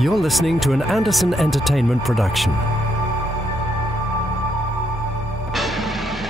You're listening to an Anderson Entertainment production.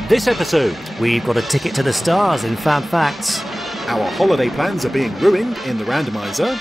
This episode, We've got a ticket to the stars in Fab Facts. Our holiday plans are being ruined in the randomizer.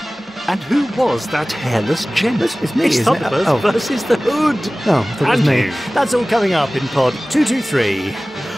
and who was that hairless gent? It's- it's me, It's isn't it? Thunderbirds Oh. versus the Hood. Oh, I thought it was me. you. That's all coming up in Pod 223.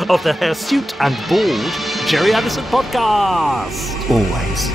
Of the hirsute and bald Gerry Anderson podcast. Always.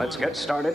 Let's get started.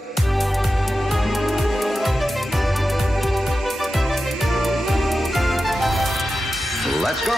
Let's go.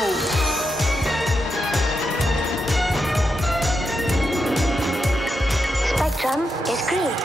Spectrum is green.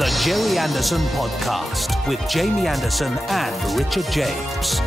The Gerry Anderson Podcast with Jamie Anderson and Richard James.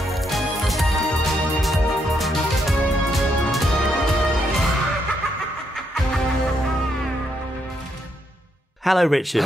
Hello, Richard.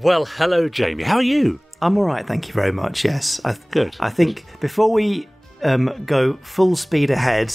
Well, hello, Jamie. How are you? I'm all right, thank you very much. Yes, I th- Good. I think before we um, go full speed ahead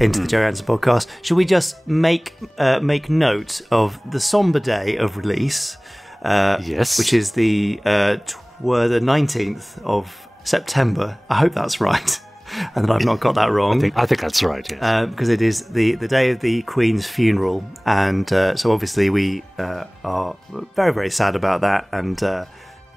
into Hmm. the Gerry Anderson podcast, should we just make uh, make note of the somber day of release? Uh, Yes. which is the uh, tw- were the 19th of September. I hope that's right, and that I've not got that wrong. I think, I think that's right, yes. uh, because it is the, the day of the Queen's funeral, and uh, so obviously we uh, are very very sad about that, and uh,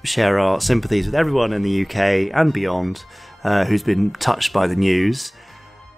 share our sympathies with everyone in the UK and beyond uh, who's been touched by the news.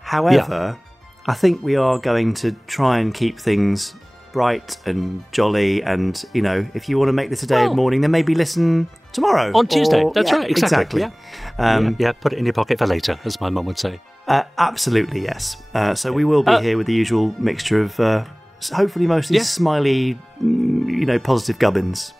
However, I think we are going to try and keep things bright and jolly, and you know, if you want to make this a day Well- of mourning, then maybe listen tomorrow On Tuesday. That's yeah, right, exactly. exactly. Um, yeah, yeah, put it in your pocket for later, as my mum would say. Uh, absolutely, yes. Uh, so we will be Uh, here with the usual mixture of, uh, hopefully, mostly Yeah. smiley, mm, you know, positive gubbins.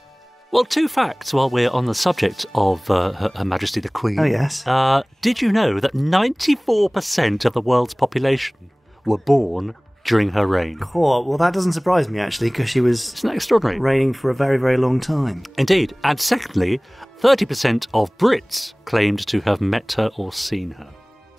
Well, two facts while we're on the subject of uh, Her, Her Majesty the Queen. Oh, yes. Uh, did you know that 94% of the world's population were born during her reign? Oh, well, that doesn't surprise me actually, because she was Isn't that extraordinary? reigning for a very, very long time. Indeed. And secondly, 30% of Brits claimed to have met her or seen her.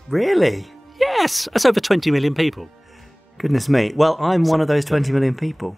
Really? Yes, that's over 20 million people. Goodness me. Well, I'm one of those 20 million people.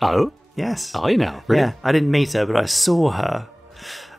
Oh, Yes. are you now? Really? Yeah, I didn't meet her, but I saw her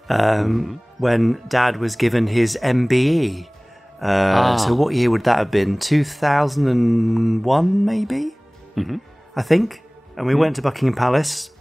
um, when Dad was given his MBE. Uh, So, what year would that have been? 2001, maybe? Mm-hmm. I think. And we went to Buckingham Palace,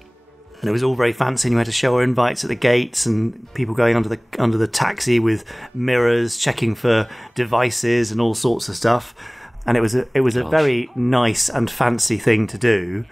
and it was all very fancy. And you had to show her invites at the gates, and people going under the under the taxi with mirrors, checking for devices and all sorts of stuff. And it was a it was a very nice and fancy thing to do.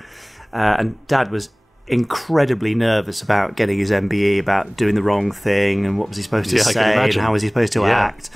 Uh, and Dad was incredibly nervous about getting his MBE, about doing the wrong thing, and what was he supposed to Yeah, I say, and how was he supposed to Yeah. act.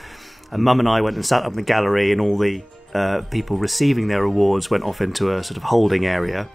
And Mum and I went and sat up in the gallery, and all the uh, people receiving their awards went off into a sort of holding area.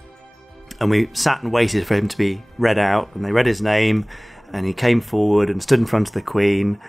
And we sat and waited for him to be read out, and they read his name, and he came forward and stood in front of the Queen,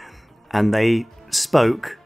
and they spoke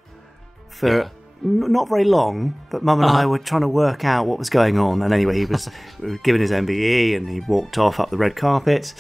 for Yeah. not very long, but Mum and I were trying to work out what was going on. And anyway, he was given his MBE, and he walked off up the red carpet,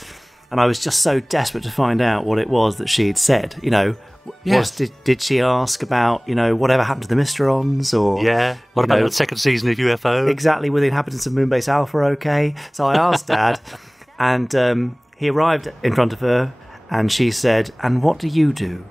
and I was just so desperate to find out what it was that she had said. You know, Yes. was did, did she ask about you know whatever happened to the Mysterons or Yeah. What about know, the second season of UFO? exactly were the inhabitants of Moonbase Alpha okay? So I asked Dad, and um, he arrived in front of her, and she said, "And what do you do?"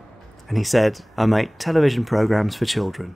And he said, "I make television programs for children."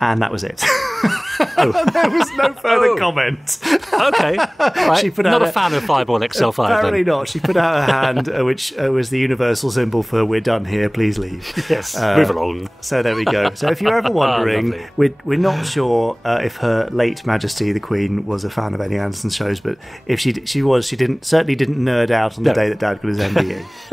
And that was it. there was no further Oh. comment. okay. Right. She put Not out a a- fan of Fireball XL5 Apparently then. not. She put out her hand, uh, which uh, was the universal symbol for "We're done here. Please leave." Yes. Move along. So there we go. So if you're ever wondering, Lovely. we're, we're not sure uh, if her late Majesty the Queen was a fan of any Anderson shows, but if she she was, she didn't certainly didn't nerd out on the day that Dad got his MBE.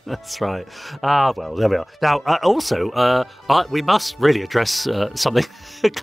That's right. Ah, well, there we are. Now, uh, also, uh, I, we must really address uh, something.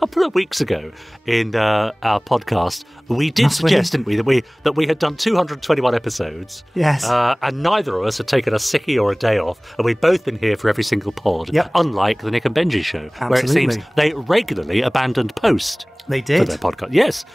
A couple of weeks ago in uh, our podcast, we did Must we? suggest, didn't we, that we that we had done 221 episodes. Yes. Uh, and neither of us had taken a sickie or a day off, and we've both been here for every single pod. Yep. Unlike the Nick and Benji show, where it seems they regularly abandoned post They did for their podcast. Yes.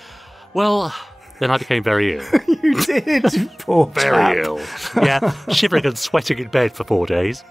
Well, then I became very ill. you did. Poor chap. very ill. Yeah, shivering and sweating in bed for four days.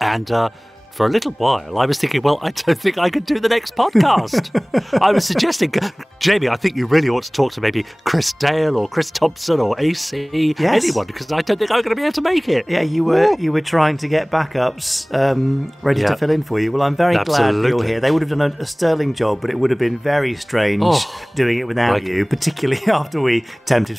And uh, for a little while, I was thinking, well, I don't think I could do the next podcast. I was suggesting, Jamie, I think you really ought to talk to maybe Chris Dale or Chris Thompson or AC, Yes. anyone, because I don't think I'm going to be able to make it. Yeah, you were you were trying to get backups um, ready Yeah. to fill in for you. Well, I'm very glad you're here. They would have done a, a sterling job, but it would have been very strange Oh, doing it without like- you, particularly after we tempted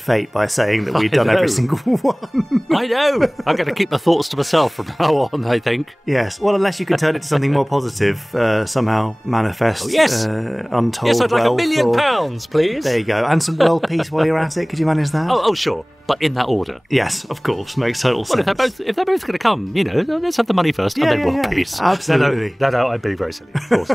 fate by saying that we'd I done every single one. I know. I'm going to keep my thoughts to myself from now on, I think. yes. Well, unless you can turn it to something more positive, uh, somehow manifest Oh, yes. uh, untold Yes, I'd like a million or- pounds, please. There you go. And some world peace while you're at it. Could you manage that? Oh, oh, sure, but in that order. Yes, of course. Makes total Well, sense. if they're both if they're both going to come, you know, let's have the money first, Yeah, and then yeah, we'll yeah. peace. Absolutely. No, no, no, I'd be very silly. Of course, I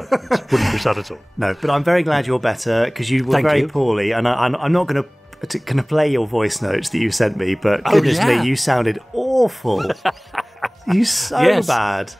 wouldn't wish that at all. No, but I'm very glad you're better because you were Thank very you. poorly, and I, I'm, I'm not going to kind of play your voice notes that you sent me, but Oh, goodness yeah. me, you sounded awful. you so Yes. bad.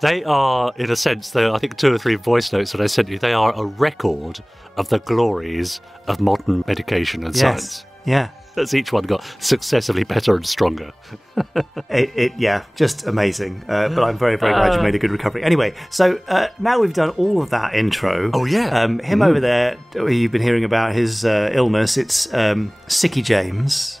They are, in a sense, the I think two or three voice notes that I sent you. They are a record of the glories of modern medication and Yes. science. Yeah. As each one got successively better and stronger. It, it, yeah, just amazing. Uh, but I'm very, very glad you made a good recovery. Anyway, so uh, now we've done all of that intro. Oh, yeah. Um, him over there, you've been hearing about his uh, illness. It's um, Sicky James.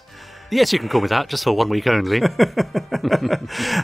Yes, you can call me that, just for one week only.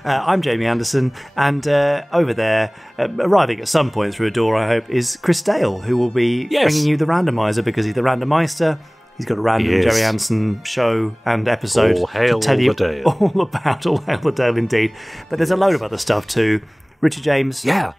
Uh, I'm Jamie Anderson, and uh, over there, uh, arriving at some point through a door, I hope, is Chris Dale, who will be Yes. bringing you the randomizer because he's the randomizer. He's got a random He is. Gerry Anderson show and episode All hail to tell you Dale. all about all hail the Dale, indeed. But there's a load of other stuff too. Richard James, yeah.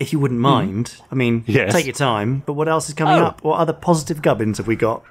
if you wouldn't mind, I mean, Yes. take your time. But what else is coming Oh. up? What other positive gubbins have we got?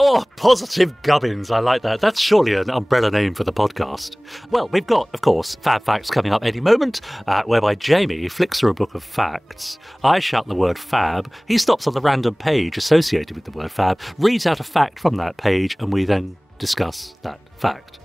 Oh, positive gubbins. I like that. That's surely an umbrella name for the podcast. Well, we've got, of course, Fab Facts coming up any moment, uh, whereby Jamie flicks through a book of facts. I shout the word fab. He stops on the random page associated with the word fab, reads out a fact from that page, and we then discuss that fact.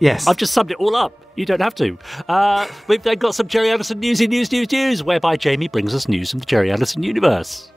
Yes, I've just summed it all up. You don't have to. Uh, we've then got some Gerry Anderson newsy news, news, news, whereby Jamie brings us news from the Gerry Anderson universe.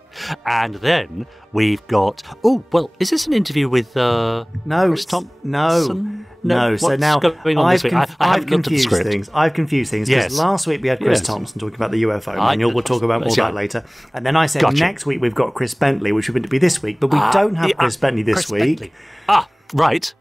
And then we've got. Oh, well, is this an interview with uh, No, Chris s- Thompson? no, no. So What's now going on I've, this week? I, conf- I I've confused things. I've confused things because Yes. last week we had Chris Yes. Thompson talking about the UFO I- manual. We'll talk about more of that later. And then I said Gotcha. next week we've got Chris Bentley, which would meant to be this week, but we Ah, don't have yeah, Chris ah, Bentley this Chris week Bentley. Ah, right.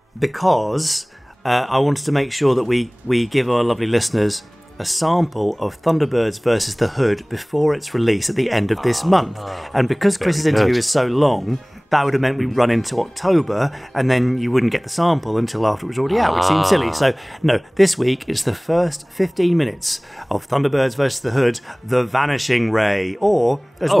because uh, I wanted to make sure that we we give our lovely listeners a sample of Thunderbirds versus the Hood before its release at the end of this month. And because Chris's Ah, good. interview is so long, that would have meant we run into October and then you wouldn't get the sample until after it was already out, which seems Ah. silly. So, no, this week is the first 15 minutes of Thunderbirds versus the Hood, The Vanishing Ray, or as Oh,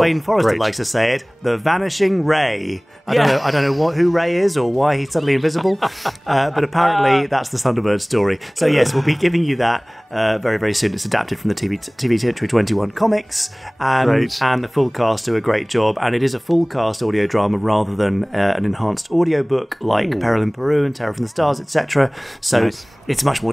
Wayne Forrester great. likes to say it, The Vanishing Ray. I don't know. I don't know what who Ray is or why he's suddenly invisible, uh, but apparently that's the Thunderbird story. So yes, we'll be giving you that uh, very very soon. It's adapted from the TV TV Century Twenty One comics, and Great. and the full cast do a great job. And it is a full cast audio drama rather than uh, an enhanced audio book like Peril in Peru and Terror from the Stars, etc. So Nice. it's much more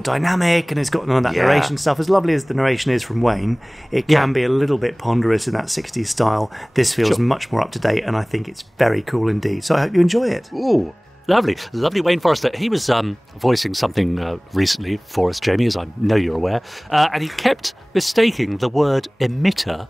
dynamic and it's got none of that Yeah. narration stuff. As lovely as the narration is from Wayne, it Yeah. can be a little bit ponderous in that 60s style. This feels Sure. much more up to date, and I think it's very cool indeed. So I hope you enjoy it. Ooh, lovely, lovely Wayne Forrester. He was um, voicing something uh, recently for us, Jamie, as I know you're aware, uh, and he kept mistaking the word emitter,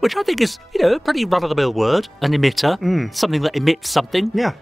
which I think is, you know, a pretty run-of-the-mill word, an emitter, something that emits something, Yeah.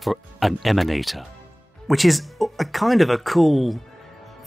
for an emanator. Which is a kind of a cool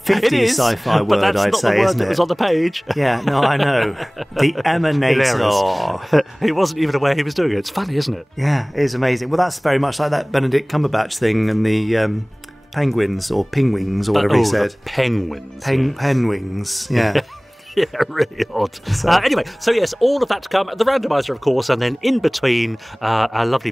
50s It is sci-fi word, that's I'd not say, the word isn't that it? was on the page. Yeah, no, I know. The Emanator. he wasn't even aware he was doing it. It's funny, isn't it? Yeah, it is amazing. Well, that's very much like that Benedict Cumberbatch thing and the um, penguins or pingwings or whatever oh, he said. penguins. Pen, penwings. Yeah. Yeah, really odd. Uh, anyway, so yes, all of that to come. The randomizer, of course, and then in between, uh, our lovely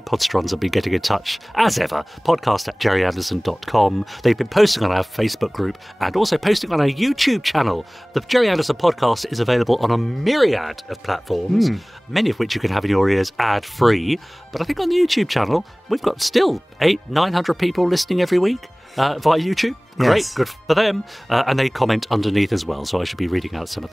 podsterons have been getting in touch, as ever, podcast at gerryanderson.com. They've been posting on our Facebook group and also posting on our YouTube channel. The Gerry Anderson podcast is available on a myriad of platforms, many of which you can have in your ears ad free. But I think on the YouTube channel, we've got still eight, 900 people listening every week. Uh, via YouTube. Great, Yes. good for them. Uh, and they comment underneath as well, so I should be reading out some of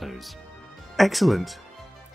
those. Excellent.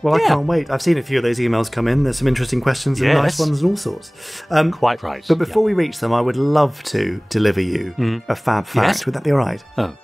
Well, I can't wait. I've seen a few of those emails come in. There's some interesting questions and nice ones and all sorts. Um, Quite right. but before we reach them, I would love to deliver you a fab fact. Mm. Yes. Would that be all right? Oh.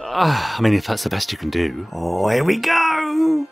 I mean, if that's the best you can do, Oh, here we go.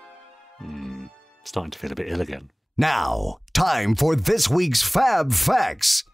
starting to feel a bit ill again. Now, time for this week's Fab Facts.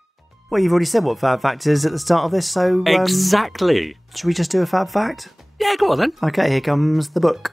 Well, you've already said what Fab Fact is at the start of this, so um, exactly. should we just do a Fab Fact? Yeah, go on then. Okay, here comes the book.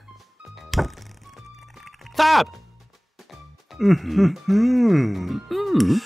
Fab. Mm hmm. Mm-hmm.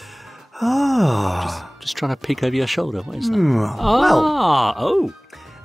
Ah. Just trying to peek over your shoulder. What is that? Ah, oh.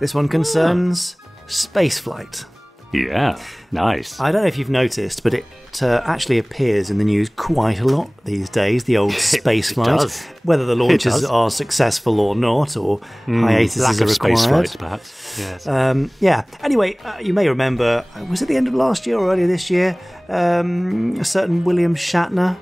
This one concerns space flight. Yeah, nice. I don't know if you've noticed, but it uh, actually appears in the news quite a lot these days. The old space flight, whether the launches are successful or not, or hiatuses Lack are required. space flight, perhaps. Yes. Um, yeah. Anyway, uh, you may remember, uh, was it the end of last year or earlier this year? Um, a certain William Shatner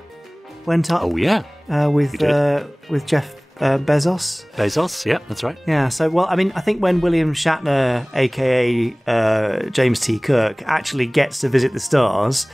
went up oh, yeah. uh, with uh, with Jeff uh, Bezos. Bezos. Yeah, that's right. Yeah, so well, I mean, I think when William Shatner, aka uh, James T. Kirk, actually gets to visit the stars,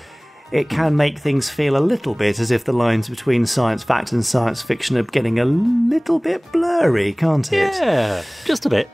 it can make things feel a little bit as if the lines between science fact and science fiction are getting a little bit blurry, can't it? Yeah, just a bit.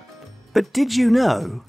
But did you know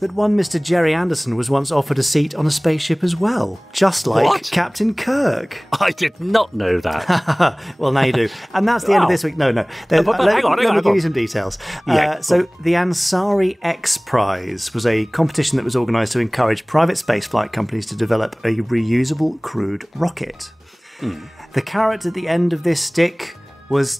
that one Mr. Gerry Anderson was once offered a seat on a spaceship as well, just like What? Captain Kirk? I did not know that. Well, now you do. And that's the end of Oh. this week. No, no. There- but- but let hang on, hang let on, me give on. you some details. Yeah, uh, so, the Ansari X Prize was a competition that was organised to encourage private spaceflight companies to develop a reusable crewed rocket. Hmm. The carrot at the end of this stick was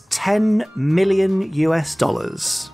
10 million US dollars.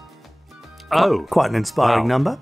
oh, Quite an inspiring Wow. number.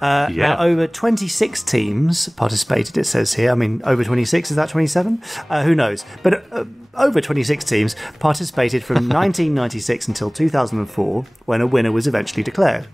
Uh, yeah. now, over 26 teams participated, it says here. I mean, over 26, is that 27? Uh, who knows? But uh, over 26 teams participated from 1996 until 2004, when a winner was eventually declared.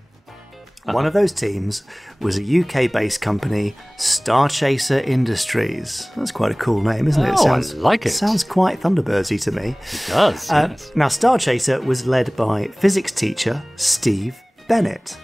One of those teams was a UK based company, Starchaser Industries. That's quite a cool name, isn't it? Oh, I like it. Sounds quite Thunderbirdsy to me. it does. Uh, yes. Now, Starchaser was led by physics teacher Steve Bennett.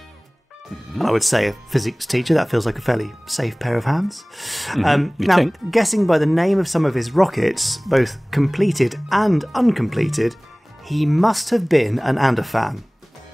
Mm-hmm. I would say a physics teacher. That feels like a fairly safe pair of hands. Um, Mm-hmm. you'd now, think. guessing by the name of some of his rockets, both completed and uncompleted, he must have been an Ander fan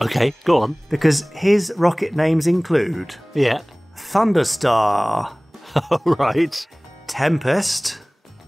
Okay, go on. because his rocket names include Yeah. Thunderstar, All right. Tempest,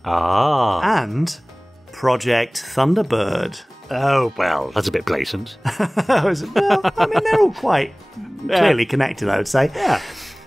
Ah. and Project Thunderbird. Oh, well, that's a bit blatant. I was- well, I mean, they're all quite clearly connected, I would say. Yeah.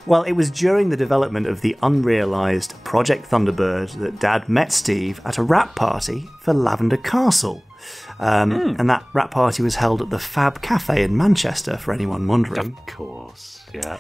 Well, it was during the development of the unrealised Project Thunderbird that Dad met Steve at a wrap party for Lavender Castle. Um, Hmm. And that wrap party was held at the Fab Cafe in Manchester, for anyone wondering. Of course. Yeah.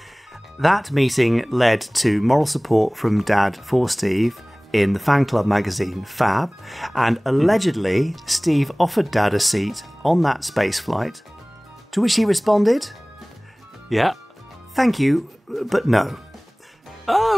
That meeting led to moral support from Dad for Steve in the fan club magazine Fab, and allegedly, Steve offered Dad a seat on that space flight, to which he responded, Yeah. Thank you, but no. Oh,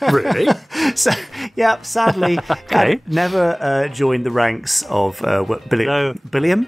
really? So, yeah, sadly, Okay. Never uh, joined the ranks of uh, what, Billy- No. Billiam.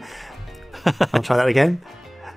I'll try that again.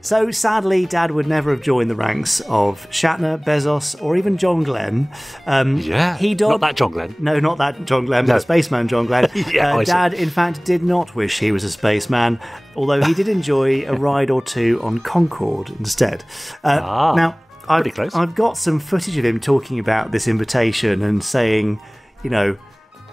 So, sadly, Dad would never have joined the ranks of Shatner, Bezos, or even John Glenn. Um, yeah. he did Not that John Glenn. No, not that John Glenn, but the spaceman John Glenn. Yeah, uh, Dad, in fact, did not wish he was a spaceman, although he did enjoy a ride or two on Concorde instead. Uh, Ah, now, I've, pretty close. I've got some footage of him talking about this invitation and saying, you know,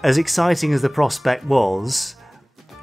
as exciting as the prospect was,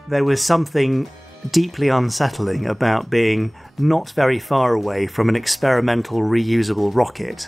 there was something deeply unsettling about being not very far away from an experimental reusable rocket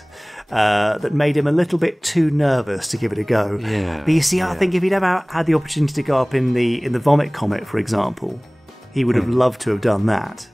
uh, that made him a little bit too nervous to give it a go. Yeah, but you see, I think if he'd ever had the opportunity to go up in the in the Vomit Comet, for example, he would have loved to have done that.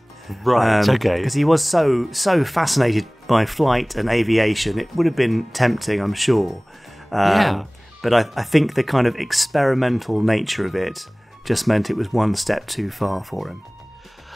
Right. okay. Because he was so so fascinated by flight and aviation, it would have been tempting, I'm sure. Um, Yeah. But I, I think the kind of experimental nature of it just meant it was one step too far for him.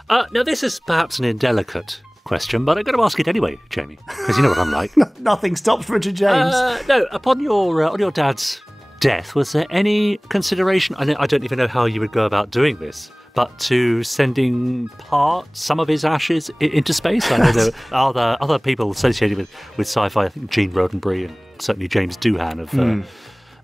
Uh, now, this is perhaps an indelicate question, but I'm going to ask it anyway, Jamie, because you know what I'm like. Nothing stops Richard James. Uh, no, upon your uh, on your dad's death, was there any consideration? I, don't- I don't even know how you would go about doing this, but to sending part, some of his ashes i- into space. I know there are other other people associated with, with sci-fi. I think Gene Roddenberry and certainly James Doohan have uh,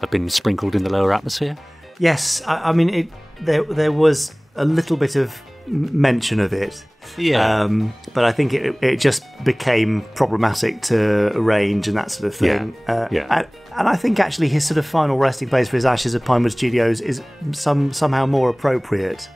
have been sprinkled in the lower atmosphere. Yes, I, I mean it. There, there was a little bit of mention of it. Yeah. Um, but I think it, it just became problematic to arrange and that sort of thing. Yeah. Uh, Yeah. And, and I think actually his sort of final resting place for his ashes at Pinewood Studios is some somehow more appropriate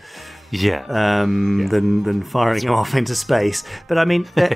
yeah. um, than than firing him off into space. But I mean, uh,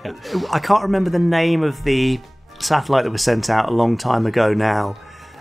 I can't remember the name of the satellite that was sent out a long time ago now.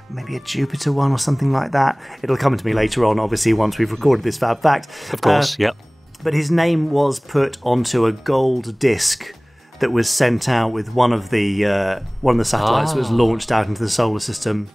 Maybe a Jupiter one or something like that. It'll come to me later on, obviously, once we've recorded this Fab Fact. of course. Uh, yep. But his name was put onto a gold disc that was sent out with one of the uh, one of the satellites that was launched out into the solar system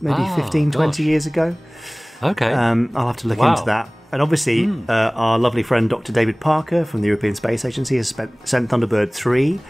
maybe Ah, 15 20 years ago Okay. um, I'll have to look Wow. into that. And obviously, uh, our lovely friend Dr. David Parker from the European Space Agency has spent, sent Thunderbird 3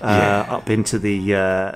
uh, up into the uh,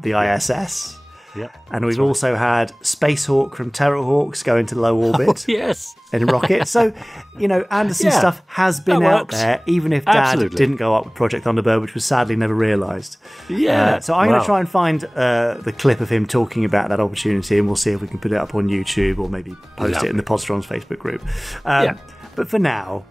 the ISS. Yep. And we've also had Spacehawk from Terrahawks go into low orbit Yes. in a rocket. So, you know, Anderson Yeah, stuff has been out there, even if Dad Absolutely. didn't go up with Project Thunderbird, which was sadly never realised. Yeah. Uh, so I'm going to try and find uh, the clip of him talking about that opportunity, and we'll see if we can put it up on YouTube or maybe post it in the Podsterons Facebook group. Um, Yeah. But for now,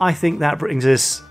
I think that brings us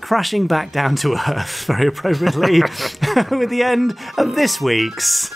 crashing back down to earth very appropriately with the end of this week's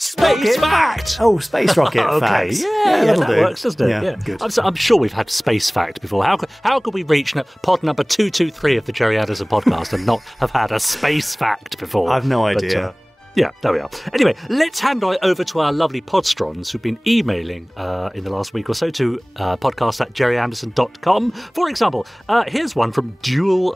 Space fact. Oh, space rocket Okay, facts. yeah, yeah, that'll that do. works, doesn't it? Yeah, good. I'm, so- I'm sure we've had space fact before. How could, how could we reach pod number two two three of the Gerry Anderson podcast and not have had a space fact before? I've no But, idea. uh, yeah, there we are. Anyway, let's hand over to our lovely podsterons who've been emailing uh, in the last week or so to uh, podcast at gerryanderson.com. For example, uh, here's one from Dual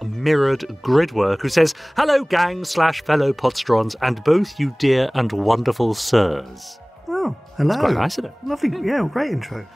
Mirrored Gridwork who says, Hello, gang slash fellow podsterons, and both you dear and wonderful sirs. Oh, hello. quite nice, isn't it? Lovely. Yeah, great intro.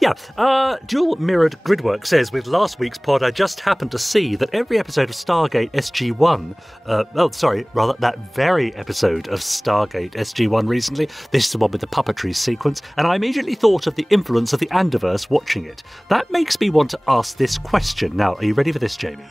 Yeah, uh, Dual Mirrored Gridwork says with last week's pod, I just happened to see that every episode of Stargate SG1, uh, oh, sorry, rather, that very episode of Stargate SG1 recently, this is the one with the puppetry sequence, and I immediately thought of the influence of the Anderverse watching it. That makes me want to ask this question. Now, are you ready for this, Jamie?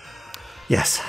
Yes.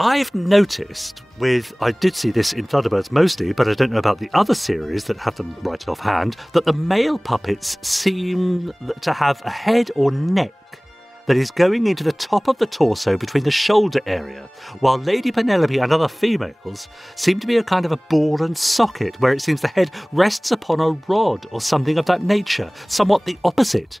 I've noticed with I did see this in Thunderbirds mostly, but I don't know about the other series that have them right offhand, that the male puppets seem to have a head or neck that is going into the top of the torso between the shoulder area, while Lady Penelope and other females seem to be a kind of a ball and socket where it seems the head rests upon a rod or something of that nature, somewhat the opposite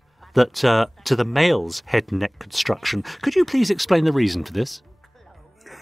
that uh, to the male's head neck construction. Could you please explain the reason for this?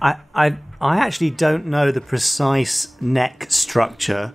I, I, I actually don't know the precise neck structure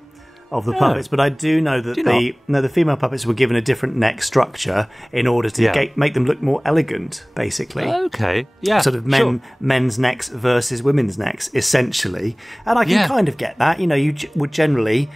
of the oh. puppets, but I do know that Do the no the female puppets were given a different neck structure in order to Yeah. ga- make them look more elegant, basically. Okay, yeah, Sort of men, sure. men's necks versus women's necks, essentially, and I can Yeah. kind of get that. You know, you g- would generally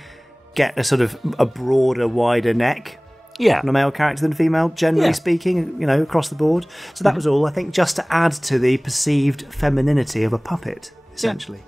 get a sort of a broader, wider neck Yeah, on a male character than a female, generally Yeah. Mm-hmm. speaking, you know, across the board. So that was all, I think, just to add to the perceived femininity of a puppet, essentially.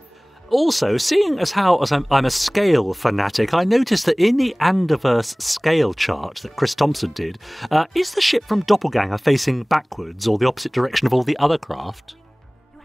Also, seeing as how as I'm, I'm a scale fanatic, I noticed that in the Anderverse scale chart that Chris Thompson did, uh, is the ship from Doppelganger facing backwards or the opposite direction of all the other craft?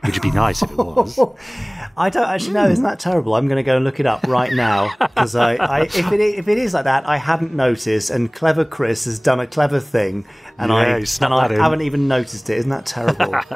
Which would be nice if it was. I don't actually know. Isn't that terrible? I'm going to go and look it up right now because I, I, if it if it is like that, I hadn't noticed, and clever Chris has done a clever thing, and Yeah, I and I in. haven't even noticed it. Isn't that terrible?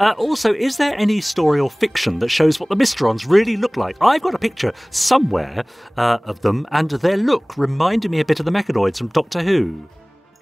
Uh, also, is there any story or fiction that shows what the Mysterons really look like? I've got a picture somewhere uh, of them, and their look reminded me a bit of the Mechonoids from Doctor Who.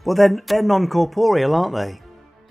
well, then they're non corporeal, aren't they?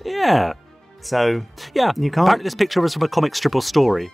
Yeah, So, yeah. You can't- Apparently, this picture was from a comic strip or story.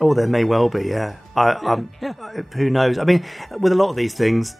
oh, there may well be. Yeah, I, I'm, yeah. I- who knows? I mean, with a lot of these things,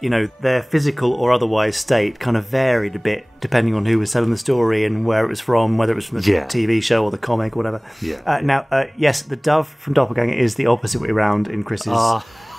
you know, their physical or otherwise state kind of varied a bit depending on who was telling the story and where it was from, whether it was from the Yeah. TV show or the comic or whatever. Yeah. Uh, now, uh, yes, the dove from Doppelganger is the opposite way around in Chris's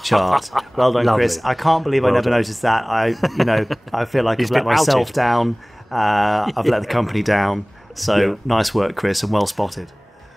chart. Well done. Lovely. Chris. I can't believe I never done. noticed that. I, you know, I feel like I've let myself outed. down. Uh, I've let the company down. So Yeah. nice work, Chris, and well spotted.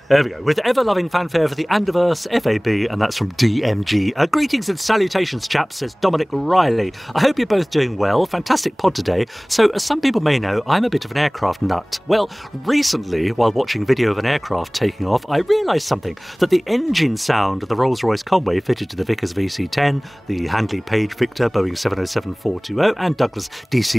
There we go. With ever loving fanfare for the Anderverse FAB, and that's from DMG. Uh, greetings and salutations, chaps, says Dominic Riley. I hope you're both doing well. Fantastic pod today. So, as some people may know, I'm a bit of an aircraft nut. Well, recently, while watching video of an aircraft taking off, I realised something that the engine sound of the Rolls Royce Conway fitted to the Vickers VC 10, the Handley Page Victor Boeing 707 420, and Douglas DC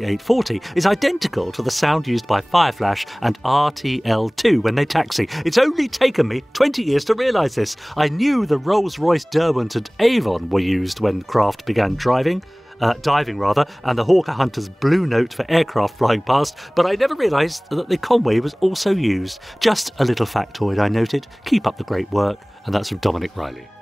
840 is identical to the sound used by Fireflash and RTL 2 when they taxi. It's only taken me 20 years to realise this. I knew the Rolls Royce Derwent and Avon were used when craft began driving. Uh, diving rather, and the Hawker Hunter's blue note for aircraft flying past, but I never realised that the Conway was also used. Just a little factoid I noted. Keep up the great work, and that's from Dominic Riley.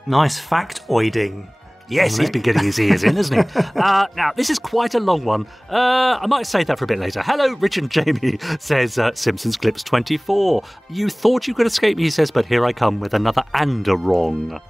Nice factoiding. Yes, he's been getting his ears in, hasn't he? uh, now, this is quite a long one. Uh, I might save that for a bit later. Hello, Rich and Jamie, says uh, Simpsons Clips 24. You thought you could escape me, he says, but here I come with another and a wrong.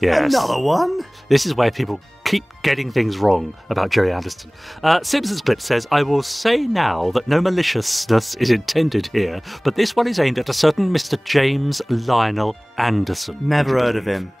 Yes. Another one? This is where people keep getting things wrong about Gerry Anderson. Uh, Simpsons Clip says, I will say now that no maliciousness is intended here, but this one is aimed at a certain Mr. James Lionel Anderson. Never heard of him.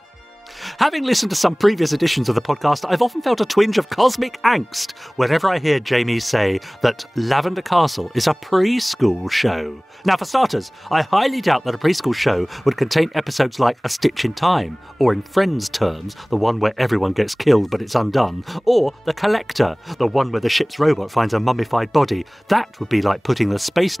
Having listened to some previous editions of the podcast, I've often felt a twinge of cosmic angst whenever I hear Jamie say that Lavender Castle is a preschool show. Now, for starters, I highly doubt that a preschool show would contain episodes like A Stitch in Time, or in Friends terms, the one where everyone gets killed but it's undone, or The Collector, the one where the ship's robot finds a mummified body. That would be like putting the Space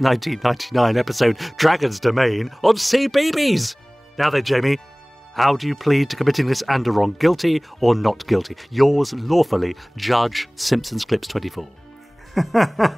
1999 episode Dragon's Domain on CBeebies. Now then, Jamie, how do you plead to committing this and a wrong, guilty or not guilty? Yours lawfully, Judge Simpsons Clips 24.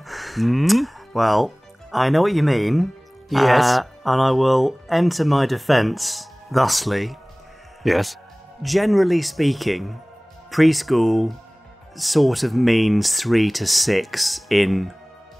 Well, I know what you mean. Yes. uh, and I will enter my defence thusly. Yes. Generally speaking, preschool sort of means three to six in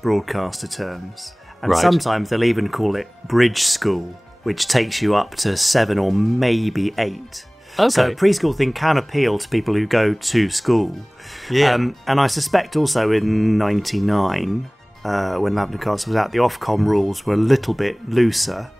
broadcaster terms. And Right. sometimes they'll even call it bridge school, which takes you up to seven or maybe eight. Okay. So preschool thing can appeal to people who go to school. Yeah. Um, and I suspect also in 99, uh, when Lavender Castle was out, the Ofcom rules were a little bit looser.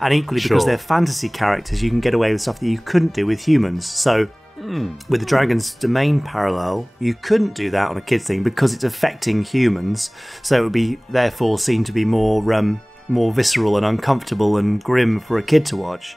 And equally, because Sure. they're fantasy characters, you can get away with stuff that you couldn't do with humans. So, with the Dragon's Domain parallel, you couldn't do that on a kids thing because it's affecting humans. So it would be therefore seen to be more um, more visceral and uncomfortable and grim for a kid to watch.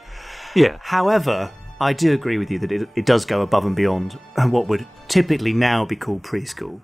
yeah. However, I do agree with you that it, it does go above and beyond what would typically now be called preschool.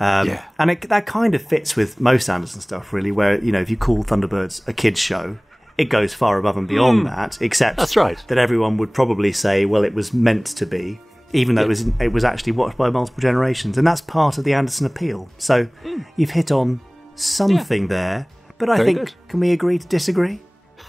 Um, Yeah. And it, that kind of fits with most Anderson stuff, really, where, you know, if you call Thunderbirds a kid's show, it goes far above and beyond that, except. That's right. that everyone would probably say, well, it was meant to be, even though it, was, it was actually watched by multiple generations. And that's part of the Anderson appeal. So you've hit on something there. But I. Very think, good. can we agree to disagree?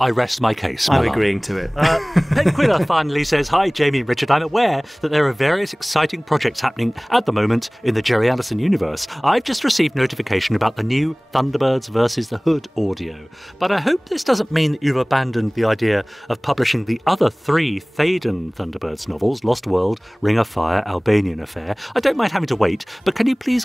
I rest my case. I'm agreeing to it. Uh, Penquilla finally says, Hi, Jamie and Richard. I'm aware that there are various exciting projects happening at the moment in the Gerry Anderson universe. I've just received notification about the new Thunderbirds versus the Hood audio. But I hope this doesn't mean that you've abandoned the idea of publishing the other three Theydon Thunderbirds novels Lost World, Ring of Fire, Albanian Affair. I don't mind having to wait, but can you please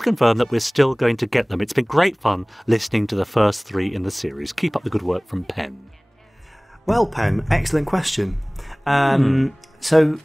confirm that we're still going to get them? It's been great fun listening to the first three in the series. Keep up the good work from Penn. Well, Pen, excellent question. Um, So,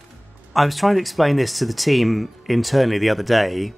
I was trying to explain this to the team internally the other day.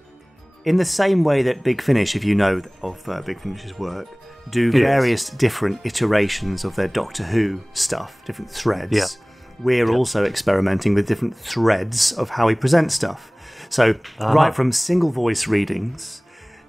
In the same way that Big Finish, if you know of uh, Big Finish's work, do Yes. various different iterations of their Doctor Who stuff, different threads. Yeah. We're also experimenting with different threads of how we present stuff. So, right from single voice readings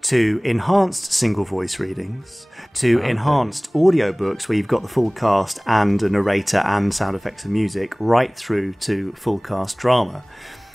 to enhanced single voice readings to enhanced audiobooks where you've got the full cast and a narrator and sound effects and music right through to full cast drama.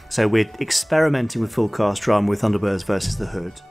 So we're experimenting with full cast drama with Thunderbirds versus the Hood.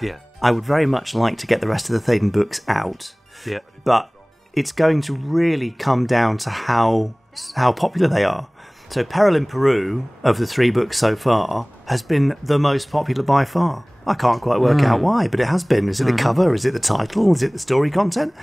Yeah. I would very much like to get the rest of the Theydon books out, Yeah. but it's going to really come down to how how popular they are. So Peril in Peru, of the three books so far, has been the most popular by far. I can't quite work out why, but it has been. Is it the cover? Is it the title? Is it the story content?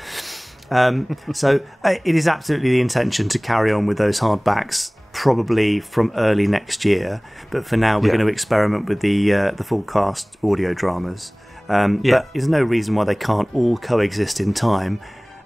Um, so uh, it is absolutely the intention to carry on with those hardbacks probably from early next year. But for now, we're Yeah. going to experiment with the uh, the full cast audio dramas. Um, Yeah. But there's no reason why they can't all coexist in time.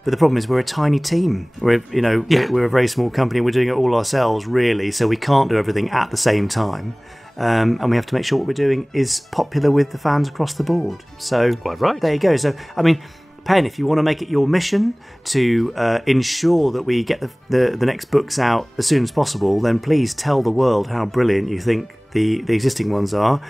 But the problem is we're a tiny team. We're you know Yeah. we're, we're a very small company. We're doing it all ourselves, really. So we can't do everything at the same time. Um, and we have to make sure what we're doing is popular with the fans across the board. So Quite right. there you go. So I mean, Pen, if you want to make it your mission to uh, ensure that we get the, the the next books out as soon as possible, then please tell the world how brilliant you think the the existing ones are.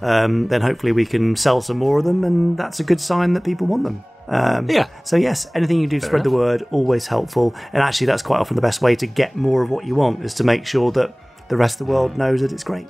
Um, then hopefully we can sell some more of them, and that's a good sign that people want them. Um, Yeah. So yes, anything you do to spread the word always helpful, and actually that's quite often the best way to get more of what you want is to make sure that the rest of the world knows that it's great.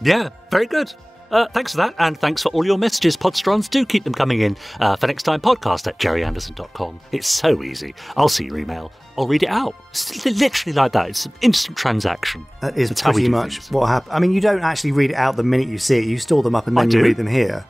Yeah, very good. Uh, thanks for that, and thanks for all your messages, Podsterons. Do keep them coming in uh, for next time. Podcast at gerryanderson.com. It's so easy. I'll see your email. I'll read it out. It's literally like that. It's an instant transaction. That is That's pretty much things. what happened. I mean, you don't actually read it out the minute you see it. You store them up and then you read them here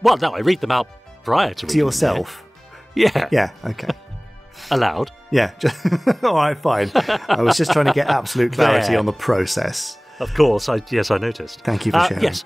Well, no, I read them out prior to to yourself. Yeah, yeah. Okay. aloud. Yeah. All right. Fine. I was just trying to get absolute clarity on the process. Of course. I yes, I noticed. Thank you for Uh, sharing. Yes,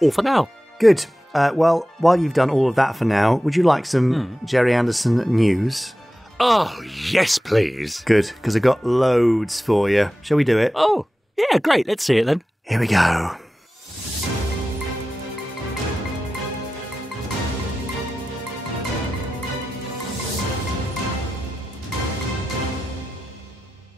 all for now. Good. Uh, well, while you've done all of that for now, would you like some Hmm. Gerry Anderson news? Oh yes, please. Good, because I've got loads for you. Shall we do it? Oh yeah, great. Let's see it then. Here we go.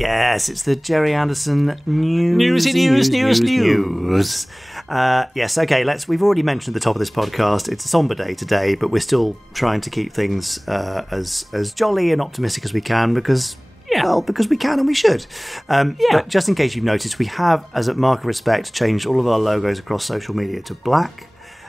Yes, it's the Gerry Anderson news. Newsy news, news, news. Uh, yes, okay. Let's. We've already mentioned at the top of this podcast. It's a somber day today, but we're still trying to keep things uh, as as jolly and optimistic as we can because Yeah. well, because we can and we should. Um, Yeah. But just in case you've noticed, we have, as a mark of respect, changed all of our logos across social media to black.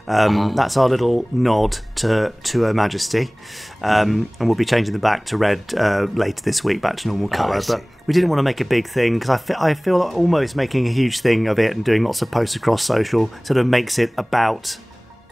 Um, Uh-huh. That's our little nod to to Her Majesty, um, and we'll be changing them back to red uh, later this week, back to normal colour. Oh, but we didn't want to make a big thing because I fe- I feel like almost making a huge thing of it and doing lots of posts across social sort of makes it about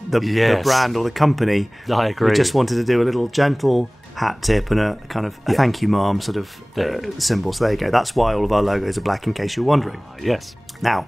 the, the brand or the company. I agree. We just wanted to do a little gentle hat tip and a kind of a thank you, mom, sort of uh, symbol. So there you go. That's why all of our logos are black, in case you're wondering. Ah, yes. Now,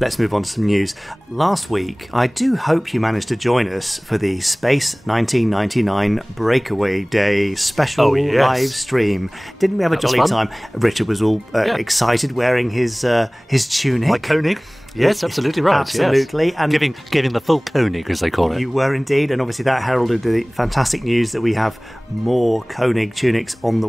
let's move on to some news. Last week, I do hope you managed to join us for the Space 1999 Breakaway Day special Oh, yes. live stream. Didn't we have a That jolly time? Richard was all uh, Yeah. excited wearing his uh, his tunic. Like Koenig. Yes, absolutely right. yes. Absolutely, and- giving giving the full Koenig as they call it. You were indeed, and obviously that heralded the fantastic news that we have more Koenig tunics on the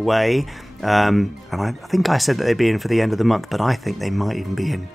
way. Um, and I, I think I said that they'd be in for the end of the month, but I think they might even be in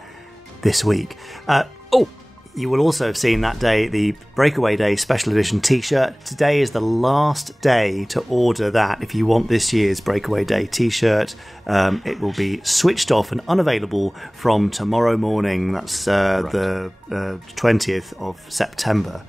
this week. Uh, oh, you will also have seen that day the Breakaway Day Special Edition t shirt. Today is the last day to order that if you want this year's Breakaway Day t shirt. Um, it will be switched off and unavailable from tomorrow morning. That's uh, the uh, 20th of September.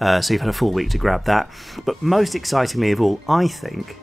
Uh, so you've had a full week to grab that. But most excitingly of all, I think,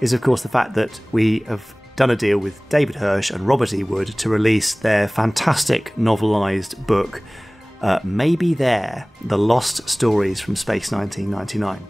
is of course the fact that we have done a deal with David Hirsch and Robert E. Wood to release their fantastic novelised book, uh, Maybe There The Lost Stories from Space 1999.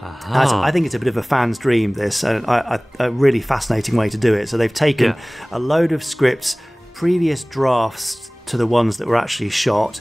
As- I think it's a bit of a fan's dream, this, and I, a really fascinating way to do it. So they've taken Yeah. a load of scripts, previous drafts to the ones that were actually shot,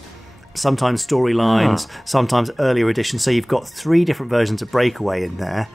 sometimes storylines, sometimes earlier editions. So you've got three different versions of Breakaway in there,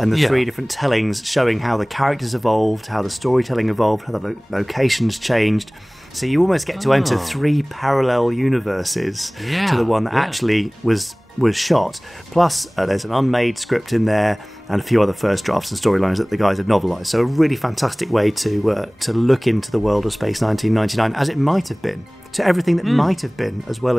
and the Yeah. three different tellings showing how the characters evolved, how the storytelling evolved, how the lo- locations changed. So you almost get to enter three parallel universes to the one that yeah. actually was was shot. Plus, uh, there's an unmade script in there and a few other first drafts and storylines that the guys have novelised. So a really fantastic way to uh, to look into the world of Space 1999 as it might have been. To everything that might have been, as well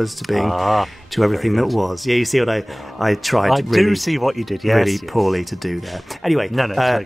as to being. Ah, to everything that was. Yeah, you see what I I tried I really, do see what you did. Yes, really yes. poorly to do there. Anyway, No, no, uh,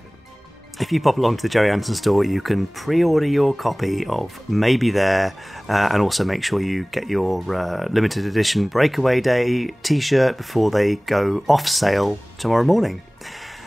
if you pop along to the Gerry Anderson store, you can pre-order your copy of Maybe There, uh, and also make sure you get your uh, limited edition Breakaway Day T-shirt before they go off sale tomorrow morning.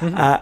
Uh,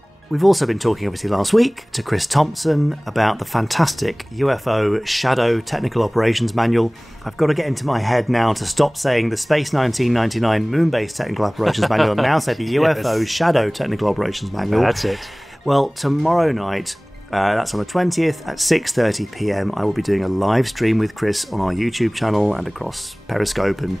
we've also been talking, obviously, last week to Chris Thompson about the fantastic UFO Shadow Technical Operations Manual. I've got to get into my head now to stop saying the Space 1999 Moonbase Technical Operations Manual and now say the UFO Shadow Technical Operations Manual. That's it. Well, tomorrow night, uh, that's on the 20th at 6:30 p.m. I will be doing a live stream with Chris on our YouTube channel and across Periscope and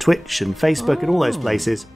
Twitch and Facebook and all those places.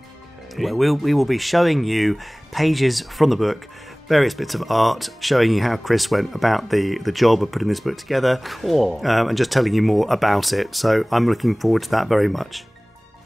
where we'll, we will be showing you pages from the book, various bits of art, showing you how Chris went about the, the job of putting this book together, Cool. um, and just telling you more about it. So I'm looking forward to that very much.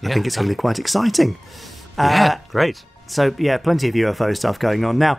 I think it's going to be quite exciting. yeah, great. So yeah, plenty of UFO stuff going on now.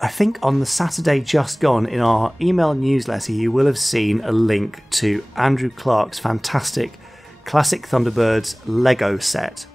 I think on the Saturday just gone in our email newsletter, you will have seen a link to Andrew Clark's fantastic classic Thunderbirds Lego set.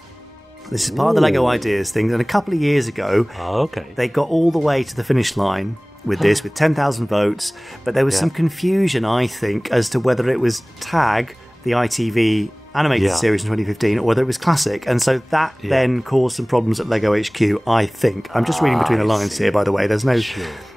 This is part of the Lego Ideas thing, and a couple of years ago, Okay. they got all the way to the finish line with this, with 10,000 votes, but there was Yeah. some confusion, I think, as to whether it was Tag, the ITV animated Yeah. series in 2015, or whether it was Classic. And so that then caused some problems at Lego HQ, I think. I'm just reading between the lines here, by the way. There's no,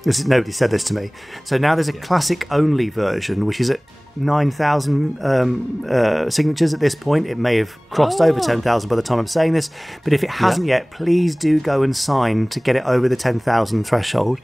this is, nobody said this to me. So now there's a Classic only version, which is at 9,000 um, uh, signatures at this point. It may have crossed over 10,000 by the time I'm saying this, but if it hasn't yet, please do go and sign to get it over the 10,000 threshold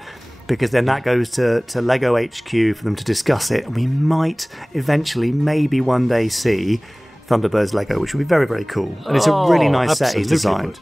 because then that goes to, to Lego HQ for them to discuss it. And we might eventually, maybe one day, see Thunderbirds Lego, which would be very, very cool. And it's a really Oh, nice set he's absolutely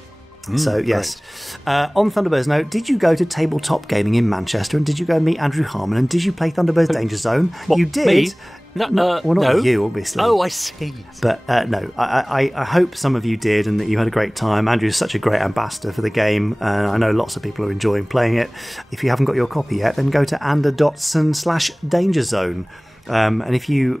designed. So yes, uh, on Thunderbirds note, did you go to tabletop gaming in Manchester and did you go and meet Andrew Harmon and did you play Thunderbirds Danger Zone? What, you did. me? No, uh, well, not no. you, obviously. Oh, I see. But uh, no, I, I, I hope some of you did and that you had a great time. Andrew's such a great ambassador for the game, and I know lots of people are enjoying playing it. If you haven't got your copy yet, then go to ander.son slash danger zone. Um, and if you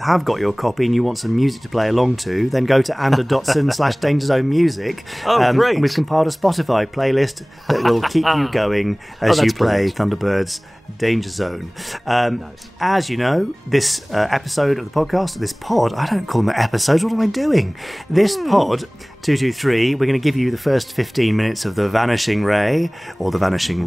have got your copy and you want some music to play along to, then go to ander.son slash danger zone music. Oh, um, great. And we've compiled a Spotify playlist that will keep you going as Oh, you play brilliant. Thunderbirds Danger Zone. Um, As you know, this uh, episode of the podcast, this pod, I don't call them episodes, what am I doing? This Hmm. pod, 223, we're going to give you the first 15 minutes of The Vanishing Ray, or The Vanishing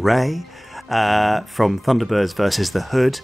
Ray, uh, from Thunderbirds versus the Hood.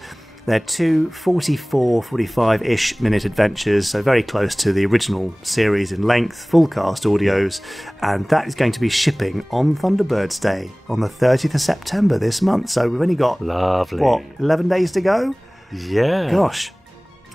They're two 44, 45 ish minute adventures, so very close to the original series in length, full cast audios, and that is going to be shipping on Thunderbirds Day on the 30th of September this month. So we've only got, Lovely. what, 11 days to go? Yeah. Gosh.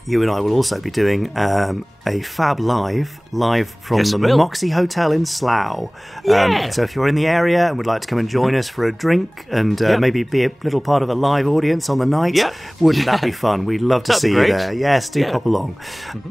You and I will also be doing um, a Fab Live, live from Yes, the. Moxy Hotel in Slough. Yeah. Mm-hmm. Um, so if you're in the area and would like to come and join us for a drink and uh, maybe be a little part of a live audience on the night, Yep. wouldn't that be fun? We'd love to That'd see you there. Yes, do Yeah. Mm-hmm. pop along.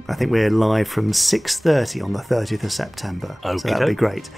I think we're live from 6.30 on the 30th of September. so that'd be great.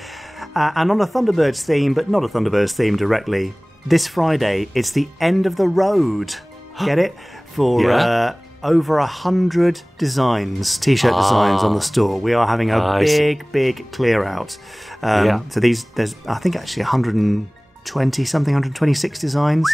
Uh, and on a Thunderbirds theme, but not a Thunderbirds theme directly, this Friday it's the end of the road. Get it? For Yeah. uh, over a hundred designs, t-shirt designs on the store. We are having a Ah. Big, big clear out. Um, Yeah. So these, there's I think actually 120 something, 126 designs,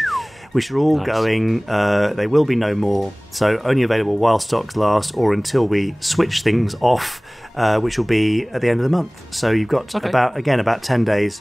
which are all Nice. going. Uh, they will be no more. So only available while stocks last, or until we switch things off, uh, which will be at the end of the month. So you've got Okay. about again about 10 days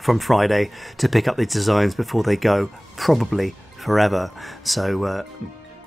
from Friday to pick up these designs before they go, probably forever. So uh,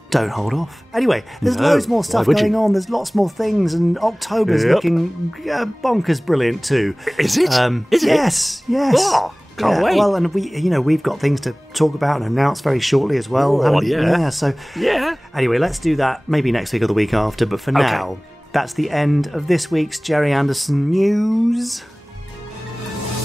don't hold off. Anyway, there's No, loads more stuff would you? going on. There's lots more things, and October's Yep. looking uh, bonkers brilliant too. Is it? Um, Is it? yes, yes. Oh, can't wait. Well, and we, you know, we've got things to talk about and announce very shortly as well. Oh, haven't yeah. So Yeah. Anyway, let's do that maybe next week or the week after. But for now, that's the end of this week's Gerry Anderson news.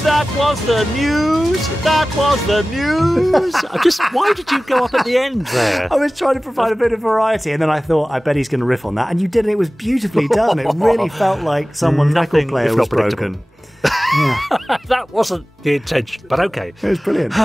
That was the news. That was the news. I just why did you go up at the end there? I was trying to provide a bit of variety, and then I thought, I bet he's going to riff on that, and you did, and it was beautifully done. It really felt like someone's Nothing record player was broken. that wasn't the intention, but okay. It was brilliant.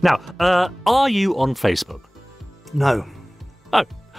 Now, uh, are you on Facebook? no,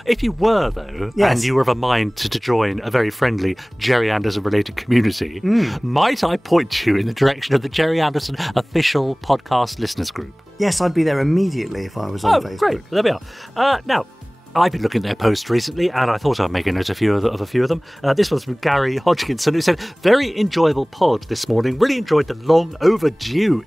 if you were though, Yes. and you were of a mind to, to join a very friendly Gerry Anderson related community, Hmm. might I point you in the direction of the Gerry Anderson official podcast listeners group? yes, I'd be there immediately if I was on Oh, Facebook. great. There we are. Uh, now, I've been looking at their posts recently, and I thought I'd make a note of a few of, the, of a few of them. Uh, this one's from Gary Hodgkinson, who said, "Very enjoyable pod this morning. Really enjoyed the long overdue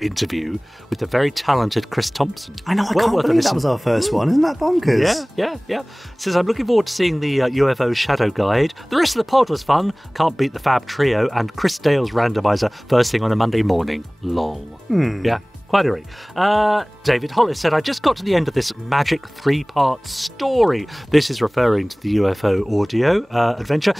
interview with the very talented Chris Thompson. I know, I Well can't believe that was our first one. Isn't that bonkers? Yeah, yeah, yeah. Says I'm looking forward to seeing the uh, UFO Shadow Guide. The rest of the pod was fun. Can't beat the Fab Trio and Chris Dale's randomizer first thing on a Monday morning. Lol. Yeah. Read. Uh, David Hollis said, I just got to the end of this magic three part story. This is referring to the UFO audio uh, adventure.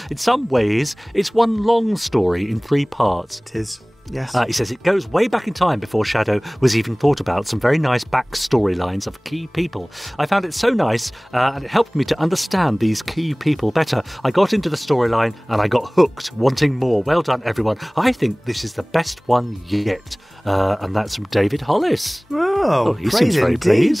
In some ways, it's one long story in three parts. It is. Yes. Uh, he says it goes way back in time before Shadow was even thought about. Some very nice back storylines of key people. I found it so nice, uh, and it helped me to understand these key people better. I got into the storyline and I got hooked, wanting more. Well done, everyone. I think this is the best one yet. Uh, and that's from David Hollis. Oh, he praise seems very indeed, pleased.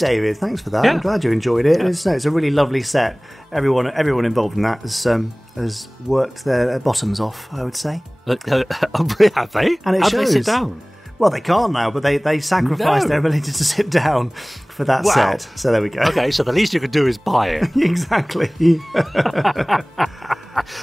David. Thanks for that. Yeah. I'm glad you enjoyed it. It's, no, it's a really lovely set. Everyone, everyone involved in that has um, has worked their bottoms off. I would say. Uh, uh, have they? And it do they sit shows. down? Well, they can't now, but they they sacrificed No. their ability to sit down for that Wow. set. So there we go. Okay, so the least you could do is buy it. exactly.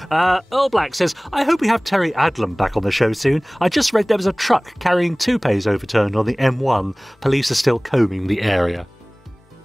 Uh, Earl Black says, I hope we have Terry Adlam back on the show soon. I just read there was a truck carrying toupees overturned on the M1. Police are still combing the area.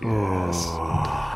Yes.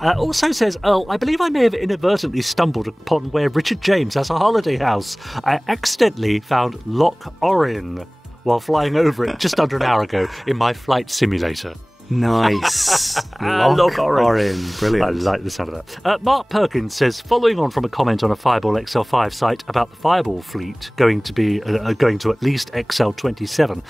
Uh, also says Earl, I believe I may have inadvertently stumbled upon where Richard James has a holiday house. I accidentally found Loch Orrin while flying over it just under an hour ago in my flight simulator. Nice. Loch Orrin. Orrin. Brilliant. I like the sound of that. Uh, Mark Perkins says, following on from a comment on a Fireball XL5 site about the Fireball fleet going to be uh, uh, going to at least XL27,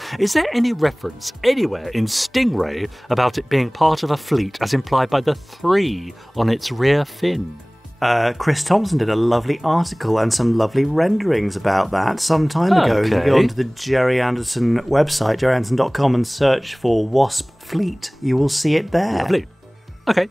is there any reference anywhere in Stingray about it being part of a fleet, as implied by the three on its rear fin? Uh, Chris Thompson did a lovely article and some lovely renderings about that some time ago. You go onto the Gerry Anderson website, gerryanderson.com, and search for Wasp Fleet. You will see it there. Lovely. Okay.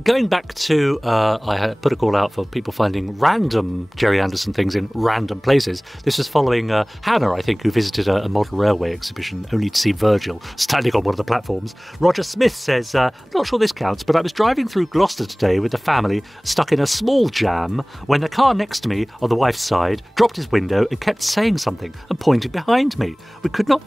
Going back to, uh, I put a call out for people finding random Gerry Anderson things in random places. This was following uh, Hannah, I think, who visited a, a model railway exhibition only to see Virgil standing on one of the platforms. Roger Smith says, uh, not sure this counts, but I was driving through Gloucester today with the family stuck in a small jam when the car next to me on the wife's side dropped his window and kept saying something and pointing behind me. We could not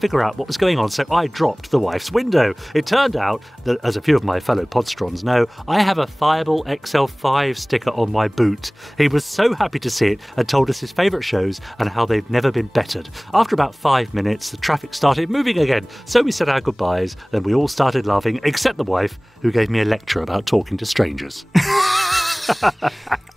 figure out what was going on, so I dropped the wife's window. It turned out that, as a few of my fellow podsterons know, I have a Fireball XL5 sticker on my boot. He was so happy to see it and told us his favourite shows and how they've never been bettered. After about five minutes, the traffic started moving again, so we said our goodbyes, then we all started laughing, except the wife, who gave me a lecture about talking to strangers.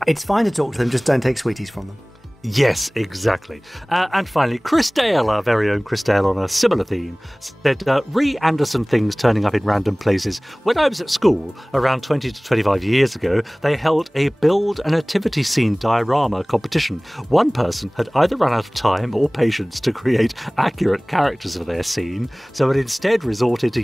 It's fine to talk to them, just don't take sweeties from them. Yes, exactly. Uh, and finally, Chris Dale, our very own Chris Dale, on a similar theme, said uh, re Anderson things turning up in random places. When I was at school, around 20 to 25 years ago, they held a build a nativity scene diorama competition. One person had either run out of time or patience to create accurate characters for their scene, so it instead resorted to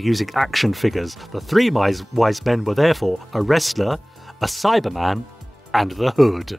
using action figures. The three wise men were therefore a wrestler, a Cyberman, and the Hood.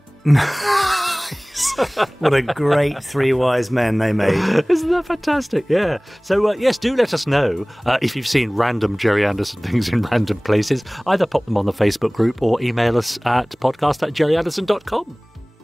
What a great three wise men they made. Isn't that fantastic? Yeah. So, uh, yes, do let us know uh, if you've seen random Gerry Anderson things in random places. Either pop them on the Facebook group or email us at podcast at gerryanderson.com.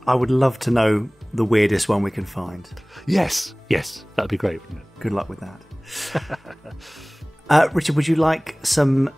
I would love to know the weirdest one we can find. Yes, yes, that'd be great, wouldn't it? Good luck with that. uh, Richard, would you like some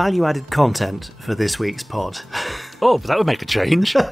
value added content for this week's pod? Oh, but that would make a change.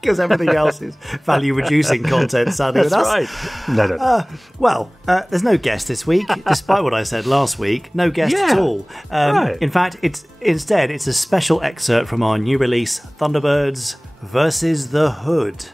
Because everything else is value reducing content, sadly, That's right. No, no, no. Well, uh, there's no guest this week, despite what I said last week. No guest at all. Um, Right. In fact, it's instead it's a special excerpt from our new release, Thunderbirds versus the Hood.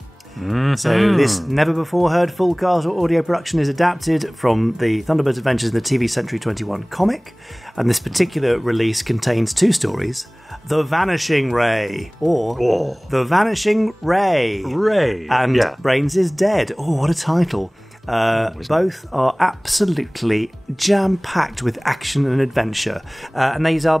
Mm-hmm. So this never before heard full cast or audio production is adapted from the Thunderbirds Adventures in the TV Century 21 comic, and this particular release contains two stories. The Vanishing Ray, or The Vanishing Ray. Ray. And Yeah. Brains is Dead. Oh, what a title. Uh, both are absolutely jam packed with action and adventure. Uh, and these are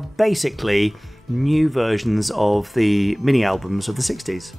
basically new versions of the mini albums of the 60s.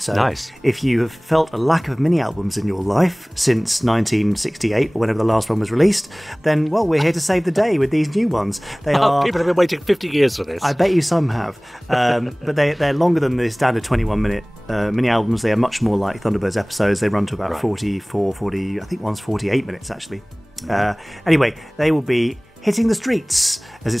So, Nice. if you have felt a lack of mini albums in your life since 1968 or whenever the last one was released, then, well, we're here to save the day with these new ones. They Oh, are. people have been waiting 50 years for this. I bet you some have, um, but they they're longer than the standard 21 minute uh, mini albums. They are much more like Thunderbirds episodes. They run to about Right. 44, 40. I think one's 48 minutes actually. Uh, anyway, they will be hitting the streets, as it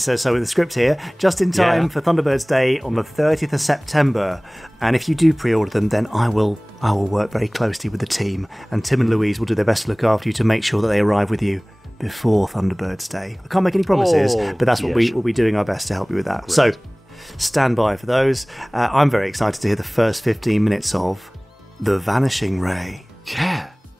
says so in the script here, just in time Yeah. for Thunderbirds Day on the 30th of September. And if you do pre-order them, then I will I will work very closely with the team, and Tim and Louise will do their best to look after you to make sure that they arrive with you before Thunderbirds Day. I can't make any promises, Oh, but that's what yeah, we will be doing our best to help you with that. So stand by for those. Uh, I'm very excited to hear the first 15 minutes of The Vanishing Ray. yeah.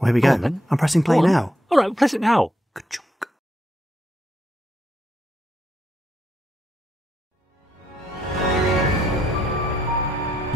Well, here we Go go. on. I'm pressing play now. All right, press it now. Ka-chunk.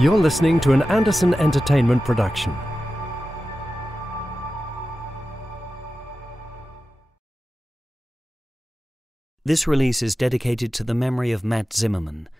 You're listening to an Anderson Entertainment production. This release is dedicated to the memory of Matt Zimmerman.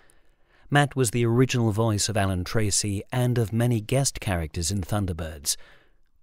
Matt was the original voice of Alan Tracy and of many guest characters in Thunderbirds.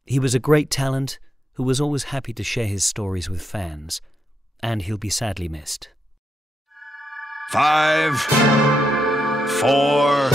He was a great talent who was always happy to share his stories with fans, and he'll be sadly missed. Five, four,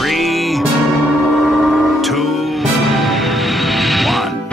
three, two, one.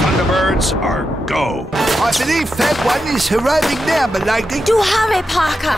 Thunderbirds are go. I believe that 1 is arriving now, milady. Do hurry, Parker!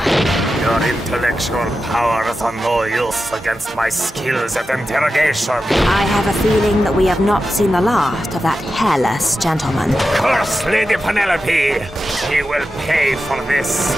Your intellectual powers are no use against my skills at interrogation. I have a feeling that we have not seen the last of that hairless gentleman. Curse Lady Penelope! She will pay for this.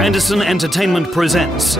Anderson Entertainment presents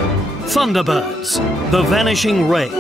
Thunderbirds The Vanishing Ray.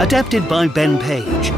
Adapted by Ben Page.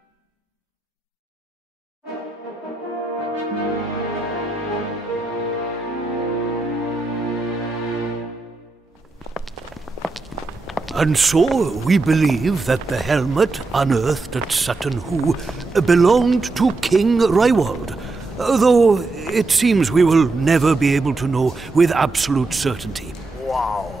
And so we believe that the helmet unearthed at Sutton Hoo belonged to King Raedwald, though it seems we will never be able to know with absolute certainty. Wow.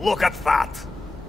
Look at that.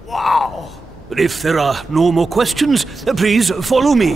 Wow. But if there are no more questions, please follow me.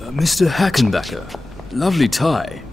Uh, Mr. Hackenbacker, lovely tie.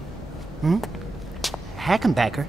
Hackenbacker?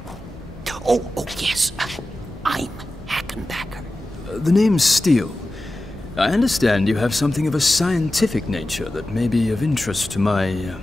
Oh, oh, yes. I'm Hackenbacker. Uh, the name's Steele. I understand you have something of a scientific nature that may be of interest to my uh,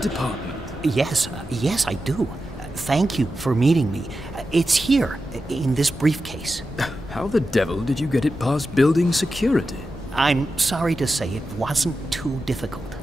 department. Yes, uh, yes, I do. Uh, Thank you for meeting me. Uh, It's here, uh, in this briefcase. How the devil did you get it past building security? I'm sorry to say it wasn't too difficult.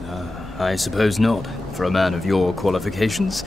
I suppose not, for a man of your qualifications.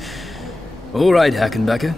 All right, Hackenbacker.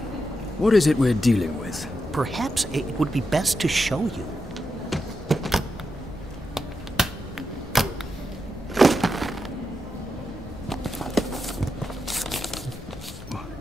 What is it we're dealing with? Perhaps it would be best to show you.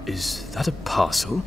Is that a parcel?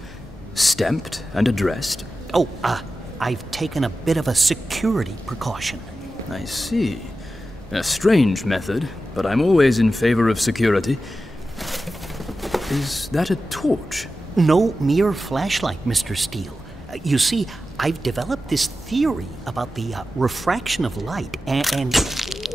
Stamped and addressed? Oh, uh, I've taken a bit of a security precaution. I see. A strange method, but I'm always in favor of security. Is that a torch? No mere flashlight, Mr. Steele. Uh, you see, I've developed this theory about the uh, refraction of light and. and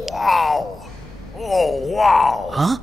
Wow. Oh, wow. huh?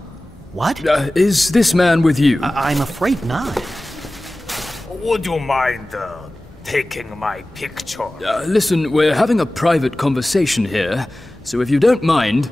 What? Uh, is this man with you? I- I'm afraid not. Would you mind uh, taking my picture? Uh, listen, we're having a private conversation here, so if you don't mind.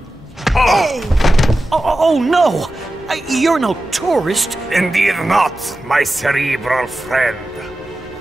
Oh, oh, oh, no! Uh, you're no tourist. Indeed not, my cerebral friend.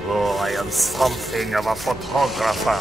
Oh, I am something of a photographer.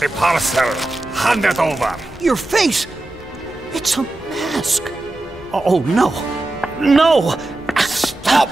The parcel, hand it over. Your face! It's a mask! Oh, oh, no! No! Stop!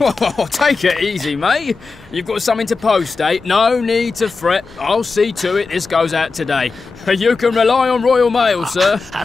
I need help. Oh, take it easy, mate. You've got something to post, eh? No need to fret. I'll see to it this goes out today. You can rely on Royal Mail, sir. I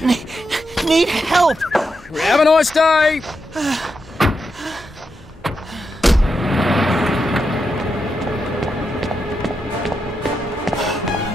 need help. Have a nice day.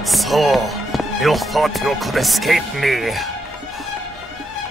So, you thought you could escape me.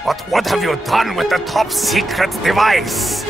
But what have you done with the top secret device?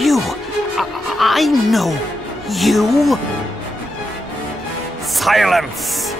You. I, I know. You. Silence!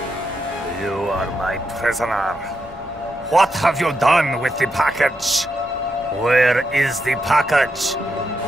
You are my prisoner. What have you done with the package? Where is the package?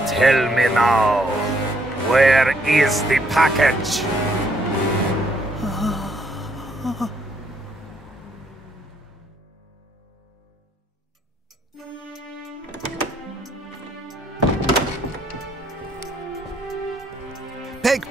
Tell me now. Where is the package?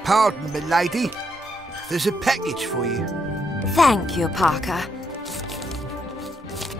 Pardon, milady. There's a package for you. Thank you, Parker.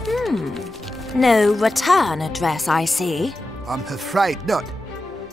Hmm. No return address, I see. I'm afraid not.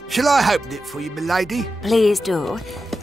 Shall I open it for you, milady? Please do.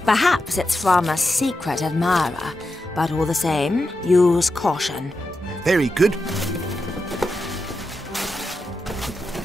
Perhaps it's from a secret admirer, but all the same, use caution. Very good.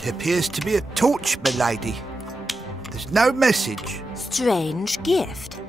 It appears to be a torch, milady. There's no message. Strange gift.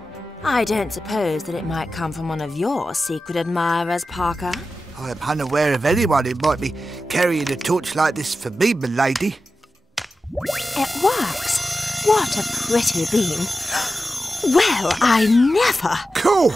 I don't suppose that it might come from one of your secret admirers, Parker. I am unaware of anyone who might be carrying a torch like this for me, milady. It works. What a pretty beam. Well, I never. Cool.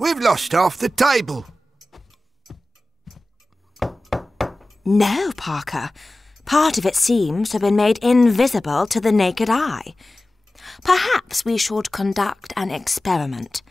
We've lost half the table. No, Parker. Part of it seems to have been made invisible to the naked eye. Perhaps we should conduct an experiment.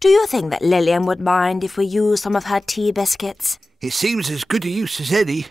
Do you think that Lillian would mind if we used some of her tea biscuits? It seems as good a use as any,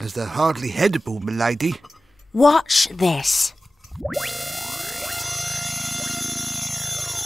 as they're hardly edible, milady. Watch this.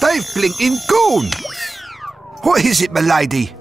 They've blinking gone. What is it, milady?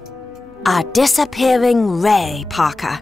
A disappearing ray, Parker.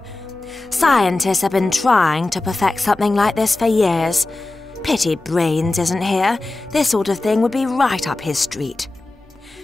Scientists have been trying to perfect something like this for years. Pity Brains isn't here. This sort of thing would be right up his street.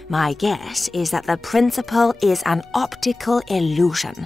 My guess is that the principle is an optical illusion.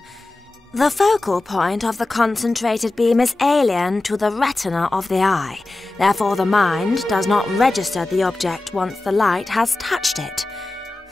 The focal point of the concentrated beam is alien to the retina of the eye. Therefore, the mind does not register the object once the light has touched it.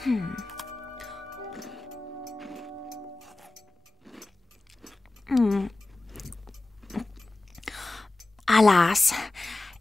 Hmm. Hmm. Alas,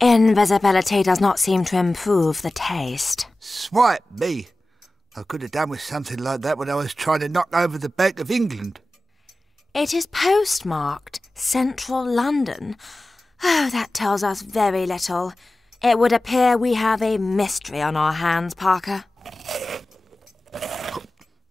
invisibility does not seem to improve the taste. Swipe me. I could have done with something like that when I was trying to knock over the Bank of England. It is postmarked Central London. Oh, that tells us very little. It would appear we have a mystery on our hands, Parker.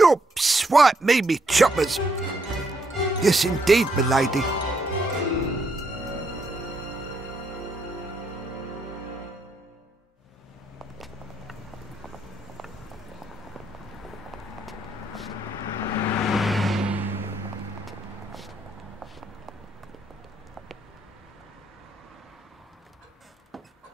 Oh, swipe me, me choppers. Yes, indeed, milady.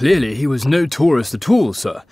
Clearly, he was no tourist at all, sir.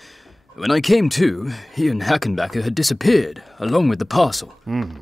When I came to, he and Hackenbacker had disappeared, along with the parcel. Hmm.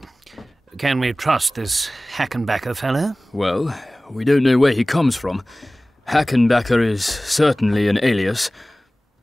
Can we trust this Hackenbacker fellow? Well, we don't know where he comes from. Hackenbacker is certainly an alias,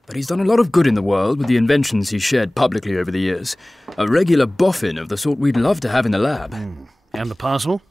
but he's done a lot of good in the world with the inventions he's shared publicly over the years. A regular boffin of the sort we'd love to have in the lab. Hmm. And the parcel?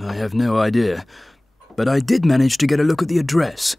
I have no idea. But I did manage to get a look at the address.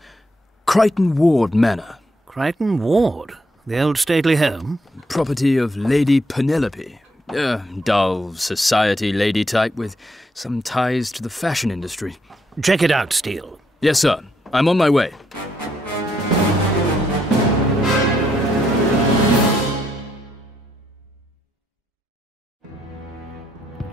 Creighton Ward Manor. Creighton Ward? The old stately home? Property of Lady Penelope. A dull society lady type with some ties to the fashion industry. Check it out, Steele. Yes, sir. I'm on my way.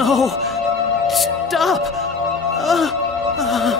No! Stop! Uh, uh.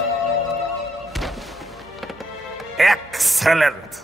Excellent!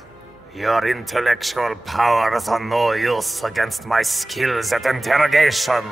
Your intellectual powers are no use against my skills at interrogation.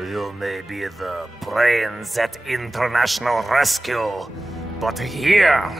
You may be the brains at International Rescue, but here,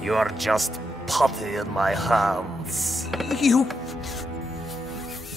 you're just putty in my hands. You.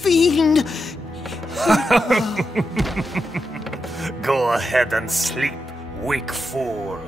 fiend! Go ahead and sleep, weak fool.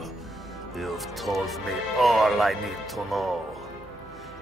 You've told me all I need to know.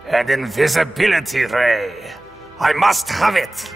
An invisibility ray. I must have it.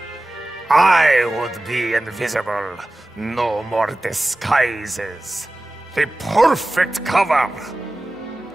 I would be invisible. No more disguises. The perfect cover.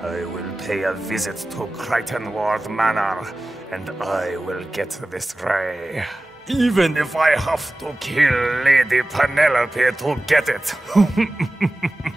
I will pay a visit to Creighton Manor, and I will get this ray. Even if I have to kill Lady Penelope to get it.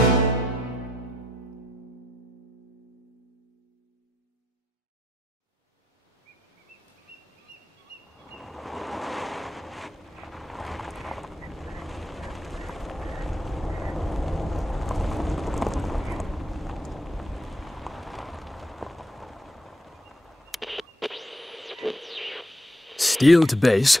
Steele to base.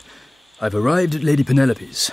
I've arrived at Lady Penelope's.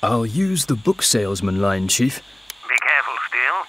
I'll use the book salesman line, Chief. Be careful, Steele.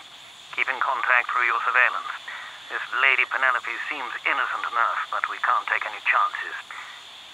Keep in contact through your surveillance. This Lady Penelope seems innocent enough, but we can't take any chances.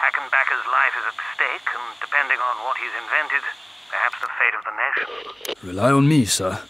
Hackenbacker's life is at stake, and depending on what he's invented, perhaps the fate of the nation. Rely on me, sir.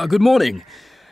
Uh, good morning.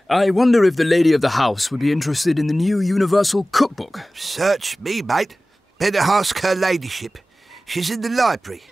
I wonder if the lady of the house would be interested in the new Universal Cookbook. Search me, mate. Better ask her ladyship. She's in the library.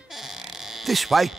This way.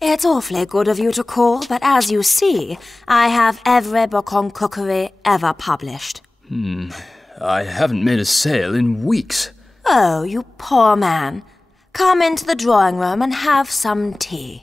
It's awfully good of you to call, but as you see, I have every book on cookery ever published. Hmm. I haven't made a sale in weeks. Oh, you poor man. Come into the drawing room and have some tea.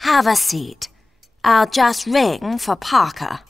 Have a seat. I'll just ring for Parker.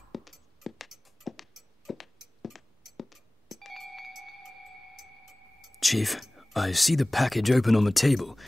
Chief, I see the package open on the table.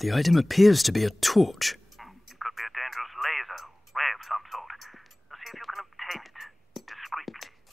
The item appears to be a torch.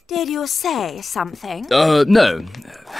Did you say something? Uh, no.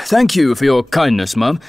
Thank you for your kindness, Mum.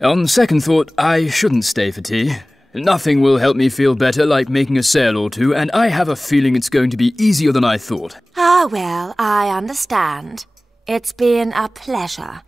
On second thought, I shouldn't stay for tea. Nothing will help me feel better like making a sale or two, and I have a feeling it's going to be easier than I thought. Ah, well, I understand. It's been a pleasure.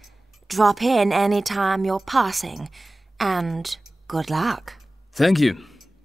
Drop in any time you're passing, and good luck. Thank you.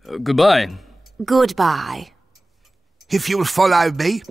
Uh, goodbye. Goodbye. If you'll follow me.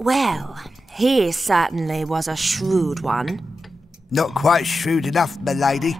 Well, he certainly was a shrewd one. Not quite shrewd enough, my lady.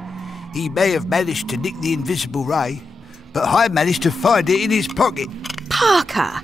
He may have managed to nick the invisible ray, but I managed to find it in his pocket. Parker!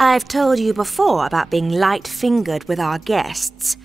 I've told you before about being light fingered with our guests.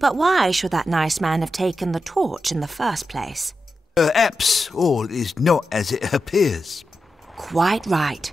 But why should that nice man have taken the torch in the first place? Perhaps all is not as it appears. Quite right.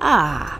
Ah,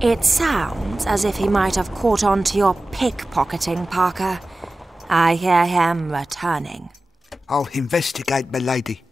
it sounds as if he might have caught on to your pickpocketing, Parker. I hear him returning. I'll investigate, my lady.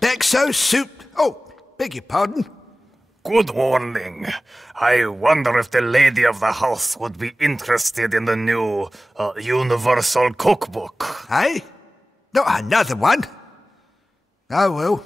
Bexo soup. Oh, beg your pardon. Good morning. I wonder if the lady of the house would be interested in the new uh, Universal Cookbook. Eh? Not another one. Oh well,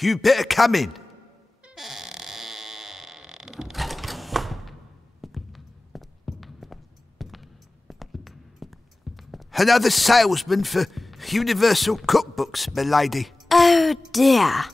you better come in. Another salesman for Universal Cookbooks, my lady. Oh dear.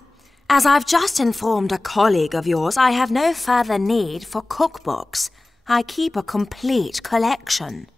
As I've just informed a colleague of yours, I have no further need for cookbooks. I keep a complete collection.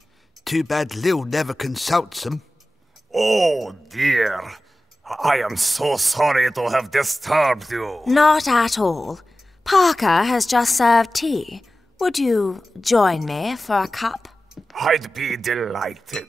Too bad Lil never consults them. Oh dear. I am so sorry to have disturbed you. Not at all. Parker has just served tea. Would you join me for a cup? I'd be delighted.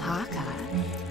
Parker,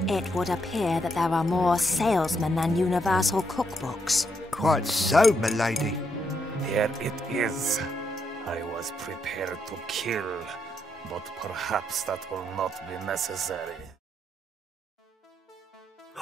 it would appear that there are more salesmen than universal cookbooks. Quite so, milady. There it is. I was prepared to kill, but perhaps that will not be necessary.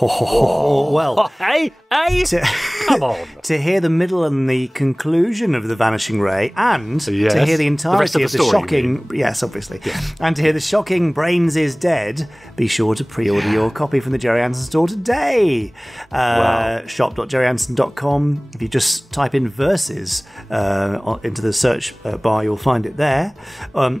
Oh, well, hey, hey, to, come on. to hear the middle and the conclusion of the Vanishing Ray, and to hear the The entirety rest of the of the, story, shocking, yes, obviously, and to hear the shocking "Brains is Dead," be sure to pre-order your copy from the Gerry Anderson store today. Uh, Wow. Shop.gerryanderson.com. If you just type in "verses" uh, into the search uh, bar, you'll find it there. Um,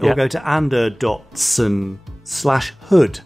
Or Yeah. go to ander.son slash hood.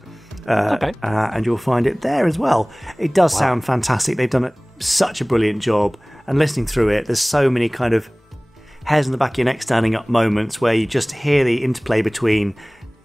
Uh, Okay. uh, and you'll find it there as well. It does sound fantastic. They've done a, such a brilliant job. And listening through it, there's so many kind of hairs on the back of your neck standing up moments where you just hear the interplay between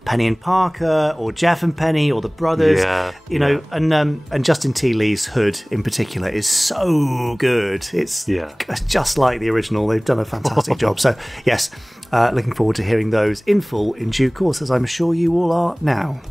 Penny and Parker, or Jeff and Penny, or the brothers. Yeah, you know, and um, and Justin T. Lee's Hood in particular is so good. It's Yeah. just like the original. They've done a fantastic job. So yes, uh, looking forward to hearing those in full in due course, as I'm sure you all are now.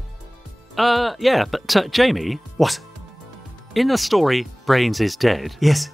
Uh, yeah, but uh, Jamie, What? in the story Brains is Dead, Yes.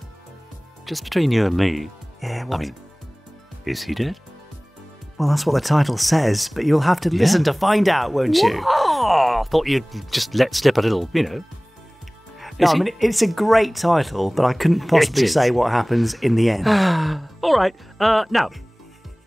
just between you and me, Yeah. What? I mean, is he dead? Well, that's what the title says, but you'll have to listen to find out, won't you? Oh, I thought you'd just let slip a little, you know. No, Is I he- mean, it's a great title, but I couldn't possibly is. say what happens in the end. All right. Uh, now,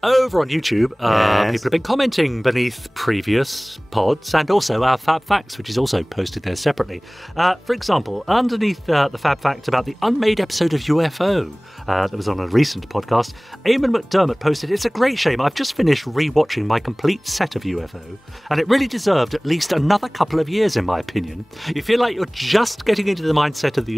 over on YouTube, uh, Yes. people have been commenting beneath previous pods and also our Fab Facts, which is also posted there separately. Uh, for example, underneath uh, the Fab Fact about the unmade episode of UFO uh, that was on a recent podcast, Eamon McDermott posted, It's a great shame. I've just finished rewatching my complete set of UFO, and it really deserved at least another couple of years, in my opinion. You feel like you're just getting into the mindset of the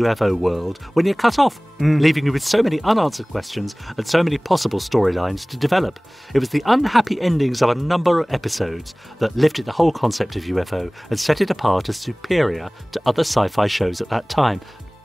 UFO world when you're cut off, leaving you with so many unanswered questions and so many possible storylines to develop. It was the unhappy endings of a number of episodes that lifted the whole concept of UFO and set it apart as superior to other sci fi shows at that time.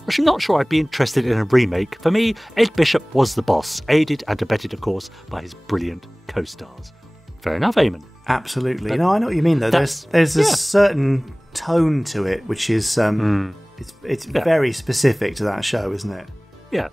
I'm not sure I'd be interested in a remake. For me, Ed Bishop was the boss, aided and abetted, of course, by his brilliant co stars. Fair enough, Eamon. Absolutely. no, I know what you mean, though. There's there's a yeah. certain tone to it, which is um, it's it's Yeah. very specific to that show, isn't it? Yeah.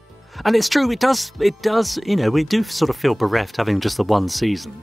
And it's true, it does, it does, you know, we do sort of feel bereft having just the one season.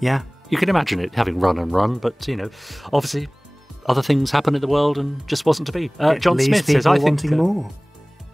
Yeah. You can imagine it having run and run, but, you know, obviously other things happen in the world and just wasn't to be. Uh, John Smith says, I think. uh, more.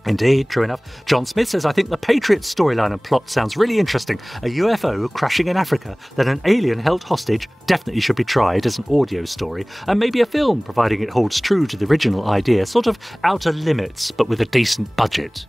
Indeed, true enough. John Smith says, I think the Patriots storyline and plot sounds really interesting. A UFO crashing in Africa, then an alien held hostage definitely should be tried as an audio story, and maybe a film, providing it holds true to the original idea, sort of outer limits, but with a decent budget.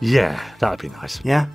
Yeah, that would be nice. Yeah.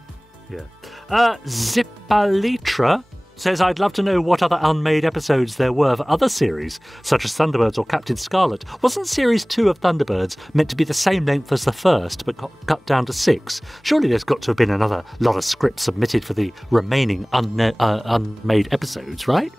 Yeah. Uh, Zippalitra says, I'd love to know what other unmade episodes there were of other series, such as Thunderbirds or Captain Scarlet. Wasn't Series 2 of Thunderbirds meant to be the same length as the first, but got cut down to six? Surely there's got to have been another lot of scripts submitted for the remaining unne- uh, unmade episodes, right?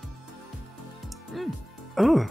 Oh,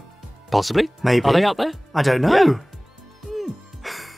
Possibly. Maybe. Are they out there? I don't know.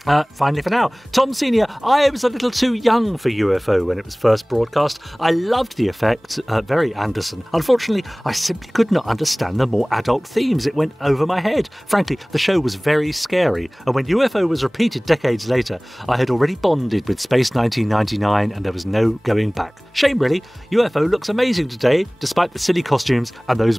Uh, finally, for now, Tom Senior. I was a little too young for UFO when it was first broadcast. I loved the effect, uh, very Anderson. Unfortunately, I simply could not understand the more adult themes. It went over my head. Frankly, the show was very scary. And when UFO was repeated decades later, I had already bonded with Space 1999, and there was no going back. Shame, really. UFO looks amazing today, despite the silly costumes and those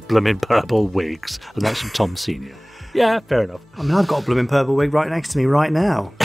blooming purple wigs. And that's from Tom Senior. Yeah, fair enough. I mean, I've got a blooming purple wig right next to me right now.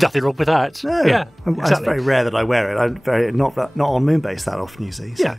Nothing wrong with that. No, Yeah, it's very rare that I wear it. I'm very not not on Moonbase that often. You see. So. Yeah.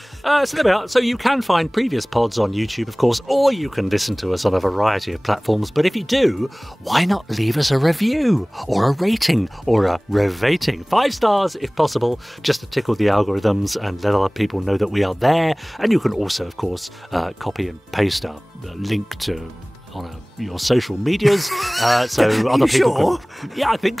Uh, so there we are. So you can find previous pods on YouTube, of course, or you can listen to us on a variety of platforms. But if you do, why not leave us a review or a rating or a revating? Five stars, if possible, just to tickle the algorithms and let other people know that we are there. And you can also, of course, uh, copy and paste our link to on uh, your social medias, uh, so other people. sure? Can, yeah, I think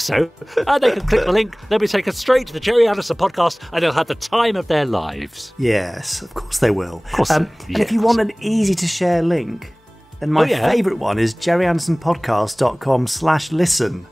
so. Uh, they can click the link. They'll be taken straight to the Gerry Anderson podcast, and they'll have the time of their lives. Yes, of course they will. Of course Um, they- And if you want an easy to share link, then my Oh, yeah? favourite one is gerryandersonpodcast.com slash listen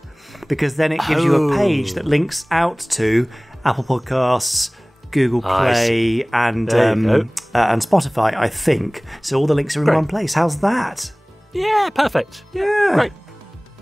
because then it gives you a page Oh. that links out to Apple Podcasts, Google Play, and um, uh, and Spotify, I think. So all the links are in Great. one place. How's that? Yeah, perfect. Yeah. Great.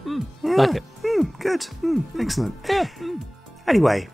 Mm, Like it. Mm, good. Mm, excellent. Yeah. Anyway,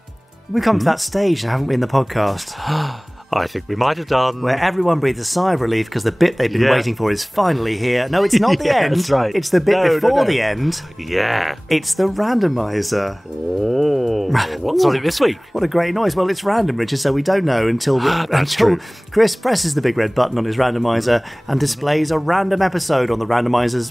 we come Hmm? to that stage, haven't we, in the podcast? I think we might have done. Where everyone breathes a sigh of relief because the bit they've been Yeah. waiting for is finally here. No, it's not the Yeah, end. that's right. It's the bit No, no, before no. the end. Yeah. It's the randomizer. Oh, what's on it this week? What a great noise. Well, it's random, Richard, so we don't know until, That's until true. Chris presses the big red button on his randomizer and displays a random episode on the randomizer's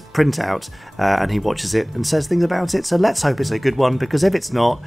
printout. Uh, and he watches it and says things about it. So let's hope it's a good one because if it's not,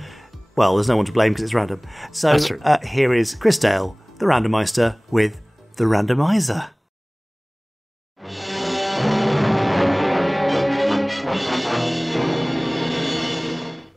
well, there's no one to blame because it's random. So uh, here is Chris Dale, the randomizer, with the randomizer.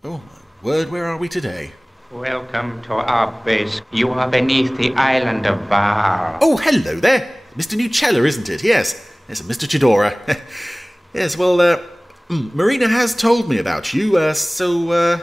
Oh, word, where are we today? Welcome to our base. You are beneath the island of Var. Oh, hello there. Mr. Nucella, isn't it? Yes. Yes, Mr. Chidora. yes, well, uh, mm, Marina has told me about you, uh, so, uh,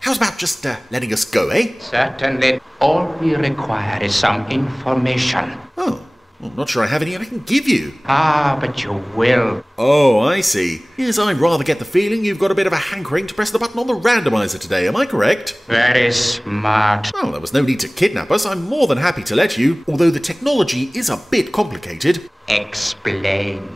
how's about just, uh, letting us go, eh? Certainly, all we require is some information. Oh, well, not sure I have any I can give you. Ah, but you will. Oh, I see. Yes, I rather get the feeling you've got a bit of a hankering to press the button on the randomizer today, am I correct? Very smart. Well, there was no need to kidnap us. I'm more than happy to let you, although the technology is a bit complicated. Explain,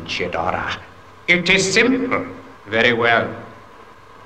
Chidora. It is simple. Very well.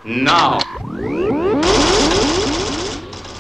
Now.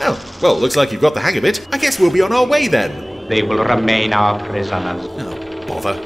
Oh, well, looks like you've got the hang of it. I guess we'll be on our way then. They will remain our prisoners. Oh, bother.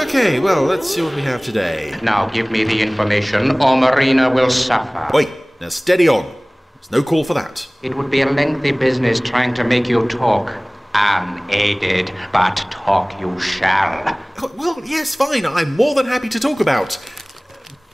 Okay, well, let's see what we have today. Now give me the information, or Marina will suffer. Wait, now steady on. There's no call for that. It would be a lengthy business trying to make you talk. Unaided, but talk you shall. Oh, Well, yes, fine. I'm more than happy to talk about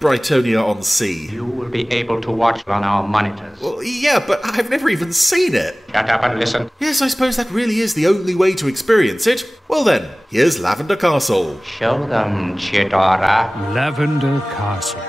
Brightonia on Sea. You will be able to watch on our monitors. Well, yeah, but I've never even seen it. Shut up and listen. Yes, I suppose that really is the only way to experience it. Well then, here's Lavender Castle. Show them, Chidora. Lavender Castle,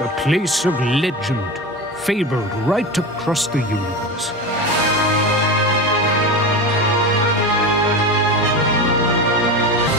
a place of legend, fabled right across the universe.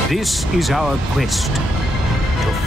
This is our quest to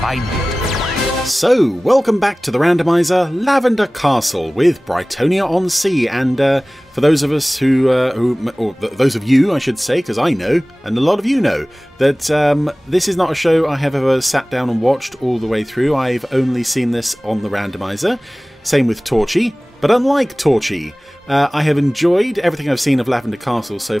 find it. So, welcome back to the randomizer Lavender Castle with Brightonia on Sea. And uh, for those of us who, uh, who or th- those of you, I should say, because I know, and a lot of you know, that um, this is not a show I have ever sat down and watched all the way through. I've only seen this on the randomizer. Same with Torchy. But unlike Torchy, uh, I have enjoyed everything I've seen of Lavender Castle so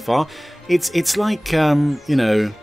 far. It's it's like um, you know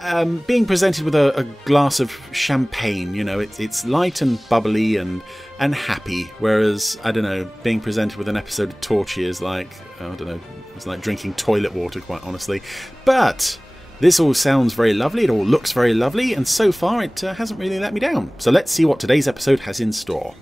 um, being presented with a, a glass of champagne, you know, it's it's light and bubbly and and happy. Whereas I don't know, being presented with an episode of Torchy is like I don't know, it's like drinking toilet water, quite honestly. But this all sounds very lovely. It all looks very lovely, and so far it uh, hasn't really let me down. So let's see what today's episode has in store.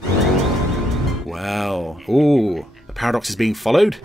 Well, ooh, the paradox is being followed.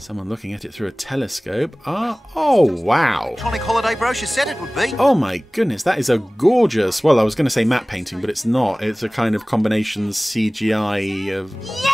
Someone looking at it through a telescope. Ah, oh wow. Electronic holiday brochure said it would be. Oh my goodness, that is a gorgeous. Well, I was going to say matte painting, but it's not. It's a kind of combination CGI of. Yeah!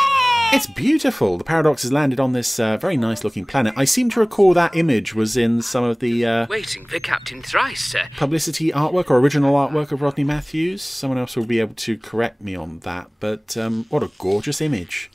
It's beautiful. The paradox has landed on this uh, very nice looking planet. I seem to recall that image was in some of the uh, Waiting for Captain Thrice, sir. publicity artwork or original artwork of Rodney Matthews. Someone else will be able to correct me on that. But um, what a gorgeous image.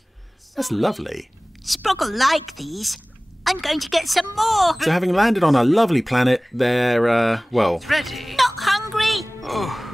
That's lovely. Sproggle like these. I'm going to get some more. So, having landed on a lovely planet, they're, uh, well, Ready? Not hungry.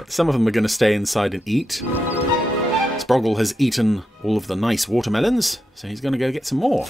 Some of them are going to stay inside and eat. Sproggle has eaten all of the nice watermelons, so he's going to go get some more.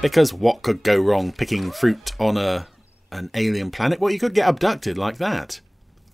Because what could go wrong picking fruit on a an alien planet? Well, you could get abducted like that.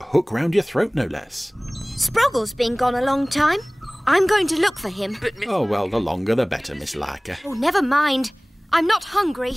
A hook round your throat, no less. Sproggle's been gone a long time. I'm going to look for him. But, Oh, well, the longer the better, Miss Leica. Oh, never mind. I'm not hungry.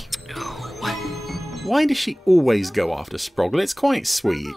Why does she always go after Sproggle? It's quite sweet.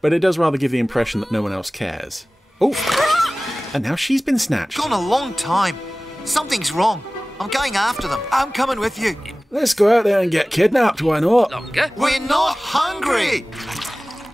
but it does rather give the impression that no one else cares. Oh, and now she's been snatched. Gone a long time. Something's wrong. I'm going after them. I'm coming with you. Let's go out there and get kidnapped, why not? Longer? We're not hungry.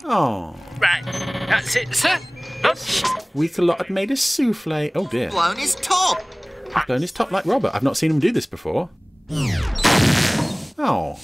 Oh, Right, that's it, sir. Squeakalot had made a souffle. Oh dear. Blown his top. He's blown his top like Robert. I've not seen him do this before. Oh,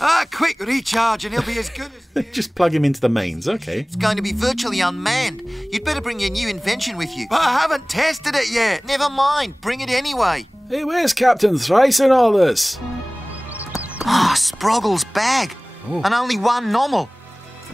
Ah, quick recharge and he'll be as good as. just plug him into the mains. Okay. It's going to be virtually unmanned. You'd better bring your new invention with you. But I haven't tested it yet. Never mind. Bring it anyway. Hey, where's Captain Thrice in all this? Ah, Sproggle's bag. And only one normal.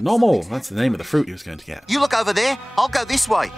Normal. That's the name of the fruit he was going to get. You look over there. I'll go this way.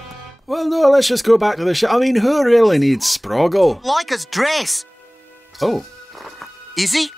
Well, no, let's just go back to the ship. I mean, who really needs Sproggle? Leica's dress. Oh, Is he?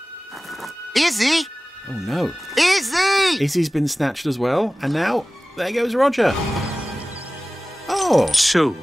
Is he? oh no. Is he? Izzy's been snatched as well, and now there goes Roger. Oh. So,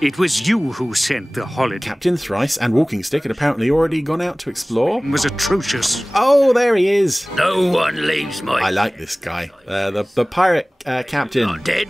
it was you who sent the holiday. Captain Thrice and Walking Stick had apparently already gone out to explore. was atrocious. Oh, there he is. No one leaves my. I like this guy. Uh, the, the pirate uh, captain. Dead?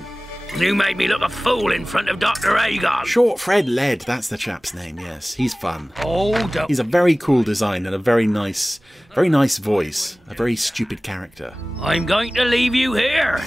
You made me look a fool in front of Dr. Agon. Short Fred Led, that's the chap's name, yes. He's fun. Hold up. He's a very cool design and a very nice, very nice voice. A very stupid character. I'm going to leave you here.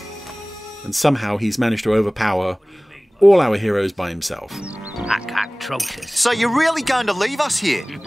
And somehow he's managed to overpower all our heroes by himself. Ack, atrocious. So you're really going to leave us here?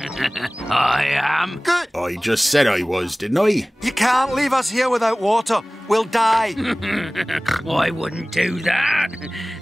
I am. Good. I just said I was, didn't I? You can't leave us here without water. We'll die. I wouldn't do that.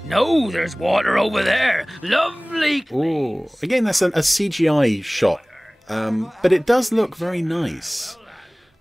No, there's water over there. Lovely. Oh, again, that's an, a CGI shot, um, but it does look very nice.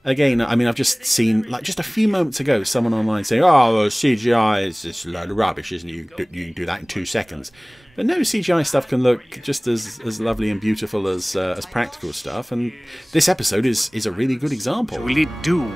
Again, I mean, I've just seen like just a few moments ago, someone online saying, "Oh, CGI is just a load of rubbish, isn't it? You do- you can do that in two seconds." But no, CGI stuff can look just as, as lovely and beautiful as uh, as practical stuff, and this episode is is a really good example. Will it do?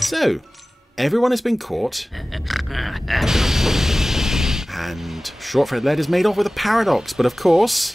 So, everyone has been caught, and Shortfred Led is made off with a paradox. But of course,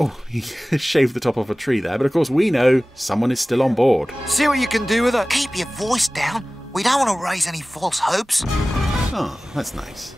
oh, he shaved the top off a tree there. But of course, we know someone is still on board. See what you can do with it. Keep your voice down. We don't want to raise any false hopes. Oh, that's nice.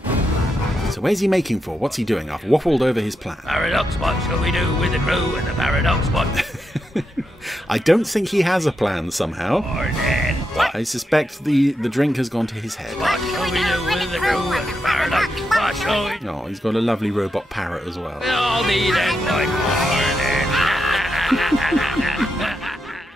So where's he making for? What's he doing? I've waffled over his plan. Paradox, what shall we do with the crew and the paradox? What? I don't think he has a plan somehow. Oh, but I suspect the, the drink has gone to his head. what shall we do with the crew and the paradox? What shall we? Oh, he's got a lovely robot parrot as well. I'll be there by morning.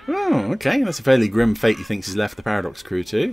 Oh, okay. That's a fairly grim fate he thinks he's left the Paradox crew to.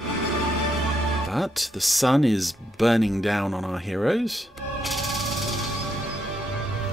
But the sun is burning down on our heroes.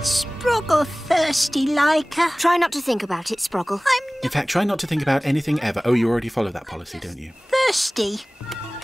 Sproggle thirsty, Leica. Try not to think about it, Sproggle. I'm In fact, try not to think about anything ever. Oh, you already follow that policy, don't you? thirsty.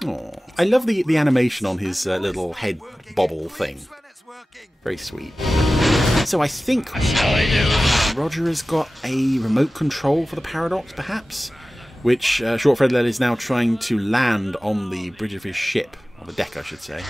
Oh, I love the the animation on his uh, little head bobble thing. Very sweet. So I think Roger has got a remote control for the Paradox, perhaps, which uh, Short Fred Led is now trying to land on the bridge of his ship, or the deck, I should say.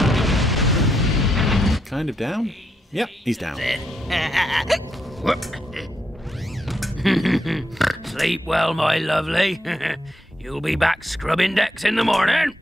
Kind of down. Yep, he's down. Sleep well, my lovely. You'll be back scrubbing decks in the morning.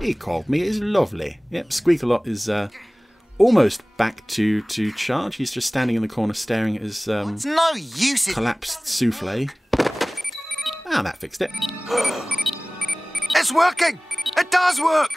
He called me. It's lovely. Yep, Squeakalot is uh, almost back to, to charge. He's just standing in the corner staring at his um, It's no use. Collapsed souffle. Ah, that fixed it. It's working. It does work.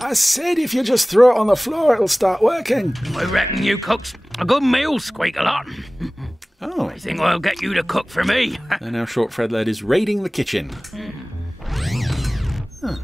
I said if you just throw it on the floor, it'll start working. I reckon you cooks a good meal, Squeakalot. Oh. I think I'll get you to cook for me. And now Short Fred Led is raiding the kitchen. Huh.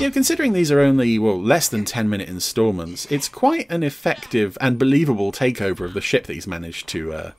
Yeah, considering these are only, well, less than 10 minute installments, it's quite an effective and believable takeover of the ship that he's managed to, uh,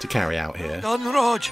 to carry out here. Done, Rog.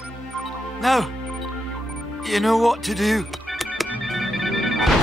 Now, you know what to do.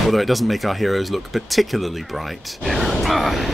Although it doesn't make our heroes look particularly bright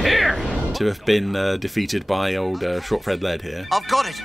here. to have been uh, defeated by old uh, Short Fred Led here. I've got it.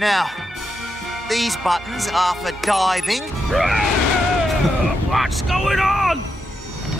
Now, these buttons are for diving. What's going on?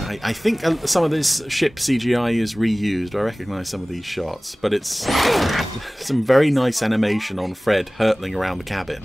I, I think uh, some of this ship CGI is reused. I recognise some of these shots, but it's some very nice animation on Fred hurtling around the cabin.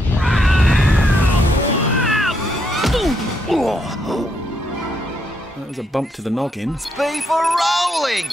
Was a bump to the noggin. Speed for rolling!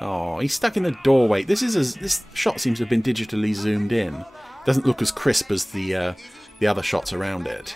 Oh, he's stuck in the doorway. This is as this shot seems to have been digitally zoomed in. Doesn't look as crisp as the uh, the other shots around it.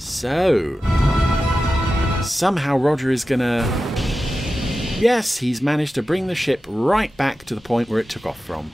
So somehow Roger is gonna. Yes, he's managed to bring the ship right back to the point where it took off from.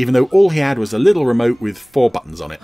Even though all he had was a little remote with four buttons on it.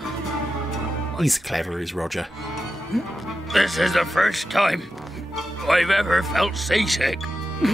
He's clever, is Roger. This is the first time I've ever felt seasick.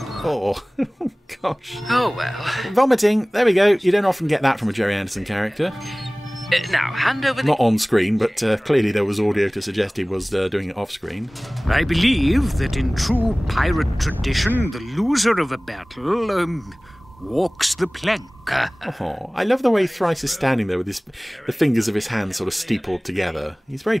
Oh, gosh. Oh well. Vomiting. There we go. You don't often get that from a Gerry Anderson character. Uh, now, hand over the. Not on screen, but uh, clearly there was audio to suggest he was uh, doing it off screen. I believe that in true pirate tradition, the loser of a battle um, walks the plank. Oh, I love the way Thrice is standing there with his, the fingers of his hands sort of steepled together. He's very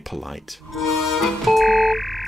polite.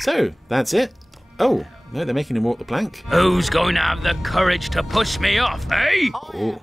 So, that's it. Oh, no, they're making him walk the plank. Who's going to have the courage to push me off, eh? Oh.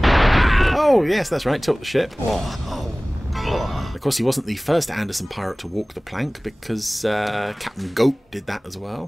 oh, yes, that's right. Tilt the ship. Of course, he wasn't the first Anderson pirate to walk the plank because uh, Captain Goat did that as well.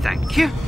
Thank you.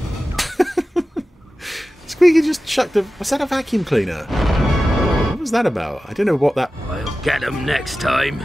Squeaky just chucked a. Was that a vacuum cleaner? What was that about? I don't know what that. I'll get him next time.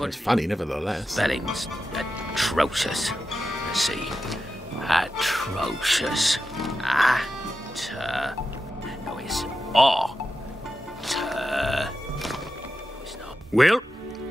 It's funny, nevertheless. Spelling's atrocious. Let's see. Atrocious. Ah. T. No, it's aw. T. Well,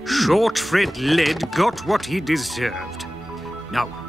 Short Fred Led got what he deserved. Now,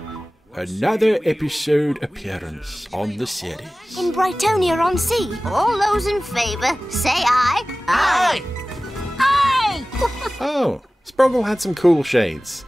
Another episode appearance on the series. In Brightonia on Sea. All those in favour, say aye. Aye! Aye! Oh, Sproggle had some cool shades.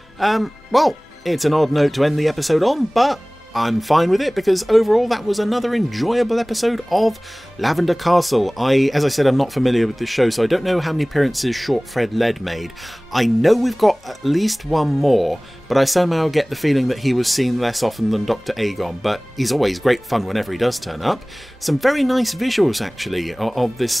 Um, well, it's an odd note to end the episode on, but I'm fine with it because overall that was another enjoyable episode of Lavender Castle. I, as I said, I'm not familiar with the show, so I don't know how many appearances Short Fred Led made. I know we've got at least one more, but I somehow get the feeling that he was seen less often than Dr. Agon, but he's always great fun whenever he does turn up. Some very nice visuals actually of, of this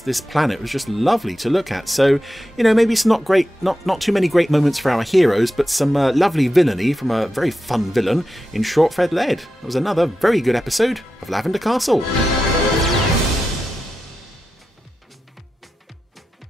this planet. It was just lovely to look at. So, you know, maybe it's not great not not too many great moments for our heroes, but some uh, lovely villainy from a very fun villain in Short Fred Led. It was another very good episode of Lavender Castle.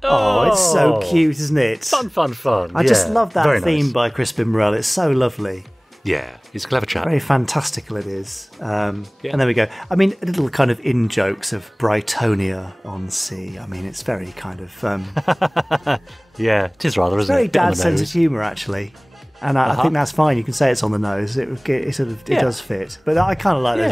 Oh, it's so cute, isn't it? Fun, fun, fun. I just love that theme nice. by Crispin Merrell. It's so lovely. Yeah, he's a clever chap. Very fantastical it is. Um, And there we go. I mean, a little kind of in jokes of Brightonia on sea. I mean, it's very kind of um, Yeah, it is rather, isn't very it? Bit on dad sense of humour, actually. And I, I Uh-huh. think that's fine. You can say it's on the nose. It, it sort of it Yeah. does fit. But I kind of like Yeah. the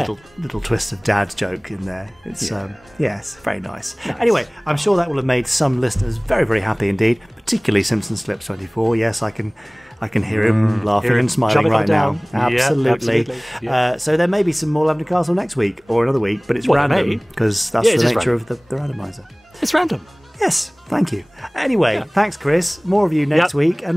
little little twist of dad's joke in there. It's Yeah. um, yes, very nice. Anyway, I'm sure that will have made some listeners very very happy indeed. Particularly Simpson Slips 24. Yes, I can. I can hear him Mm, laughing hear him and smiling right now. down. Yeah, absolutely. absolutely. Yeah. Uh, so there may be some more Lavender Castle next week or another week, but it's Well, random because that's Yeah, the nature random. of the, the randomizer. It's random. Yes, thank you. Anyway, thanks, Chris. More of you next Yep. week and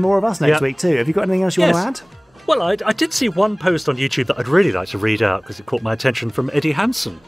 more of us next Yep. week too. Have you got anything else you Yes. want to add? Well, I, I did see one post on YouTube that I'd really like to read out because it caught my attention from Eddie Hansen.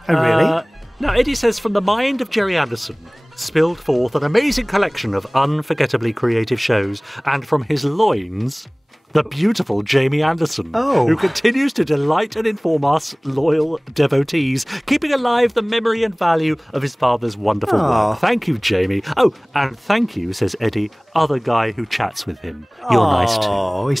Oh, really? Uh, no, Eddie says, from the mind of Gerry Anderson, spilled forth an amazing collection of unforgettably creative shows, and from his loins, the beautiful Jamie Anderson, Oh. who continues to delight and inform us, loyal devotees, keeping alive the memory and value of his father's wonderful work. Thank you, Jamie. Oh, and thank you, says Eddie, other guy who chats with him. You're nice too. Oh, he's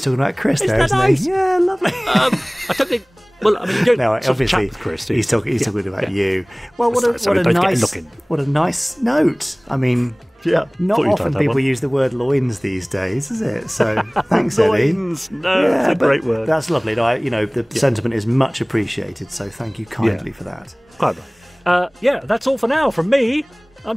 talking about Chris Isn't there, isn't nice? he? Yeah, lovely. Um, I don't think. Well, I mean, you don't no, sort obviously, with Chris, do you? he's talking. He's Yeah, talking about yeah. you. Well, what a, So- what a nice, what a nice note. I mean, yeah, not often like that people one. use the word loins these days, is it? So thanks, Eddie. Loins, no, it's a great word. That's lovely. I, you know, the sentiment is much appreciated. So thank you kindly for that. Quite right. Uh, yeah, that's all for now from me. I'm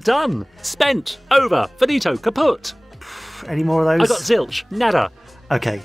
done. Spent. Over. Finito. Kaput. Any more of those? I those? got zilch. Nada. Okay.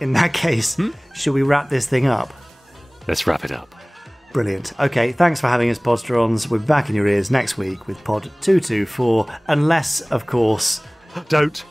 In that case, Hmm? should we wrap this thing up? Let's wrap it up. Brilliant. Okay, thanks for having us, Podsterons. We're back in your ears next week with Pod 224, unless, of course. Don't.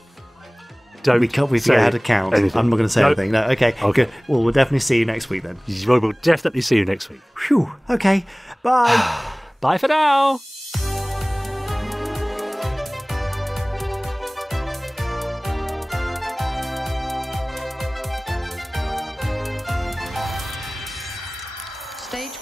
Don't. We, can't, we forget how to count. anything. I'm not going to say No. anything. No, okay, good. Well, we'll definitely see you next week then. We'll we'll definitely see you next week. Phew. Okay, bye. Bye for now.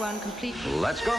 One complete. Let's go.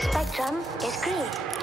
Spectrum is green.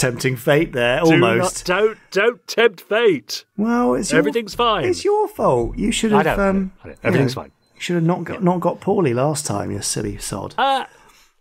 Tempting fate there, Do almost. not- don't don't tempt fate. Well, it's your, Everything's fine. It's your fault. You should have. I know, um, I know. you Everything's fine. You should have not got not got poorly last time. You silly sod. Uh,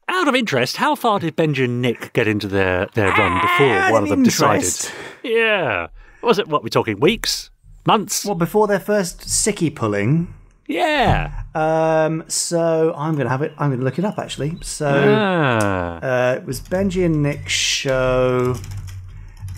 out of interest, how far did Benji and Nick get into their, their run before Out one of of them interest. decided? Yeah. Was it what we're talking? Weeks? Months? Well, before their first sicky pulling. Yeah. Um. So I'm gonna have it. I'm gonna look it up actually. So Ah. uh, it was Benji and Nick's show,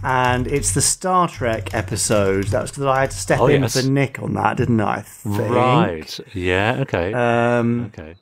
and it's the Star Trek episode. That was because I had to step Oh, in yes. for Nick on that, didn't I? I. Right. Yeah. Okay. Um, okay.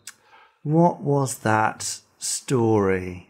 What was that story?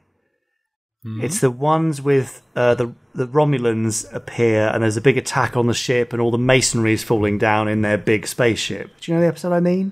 Hmm? It's the ones with uh, the the Romulans appear, and there's a big attack on the ship, and all the masonry is falling down in their big spaceship. Do you know the episode I mean?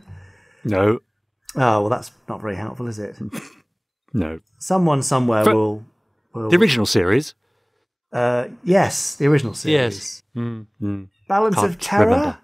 No. Oh well, that's not very helpful, is it? No. Someone somewhere For- will, will. The original series. Uh, yes, the original series. Yes. Mm, mm. Balance Can't of Terror. remember.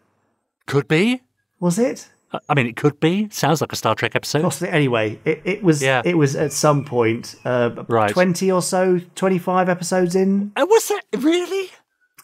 Could be. Was it? I- mean, it could be. Sounds like a Star Trek episode. Possibly. Anyway, it, it was. Yeah. It was at some point. Uh, Right. Twenty or so, twenty-five episodes in. Uh, was that really?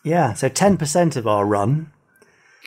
Yeah. So ten percent of our run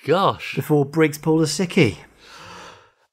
Gosh. before Briggs pulled a sickie.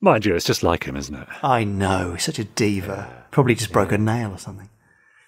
Mind you, it's just like him, isn't it? I know. He's such a diva. Probably just broke a nail or something.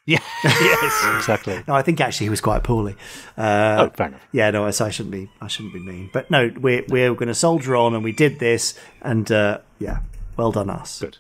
Yeah. yes. Exactly. No, I think actually he was quite poorly. Uh, Oh, fair enough. Yeah, no, so I shouldn't be. I shouldn't be mean. But no, we're we're going to soldier on, and we did this, and uh, yeah, well done us. Good.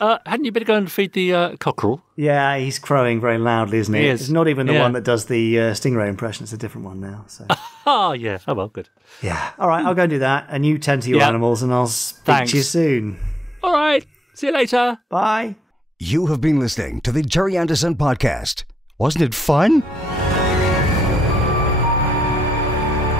Uh, hadn't you better go and feed the uh, cockerel? Yeah, he's crowing very loudly, isn't he? He is. It's not even the Yeah. one that does the uh, stingray impression. It's a different one now. So Oh, yeah. Oh, well, good. yeah. All right, I'll go and do that, and you tend to your Yeah. animals, and I'll speak Thanks. to you soon. All right. See you later. Bye. You have been listening to the Gerry Anderson Podcast. Wasn't it fun?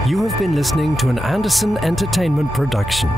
You have been listening to an Anderson Entertainment production.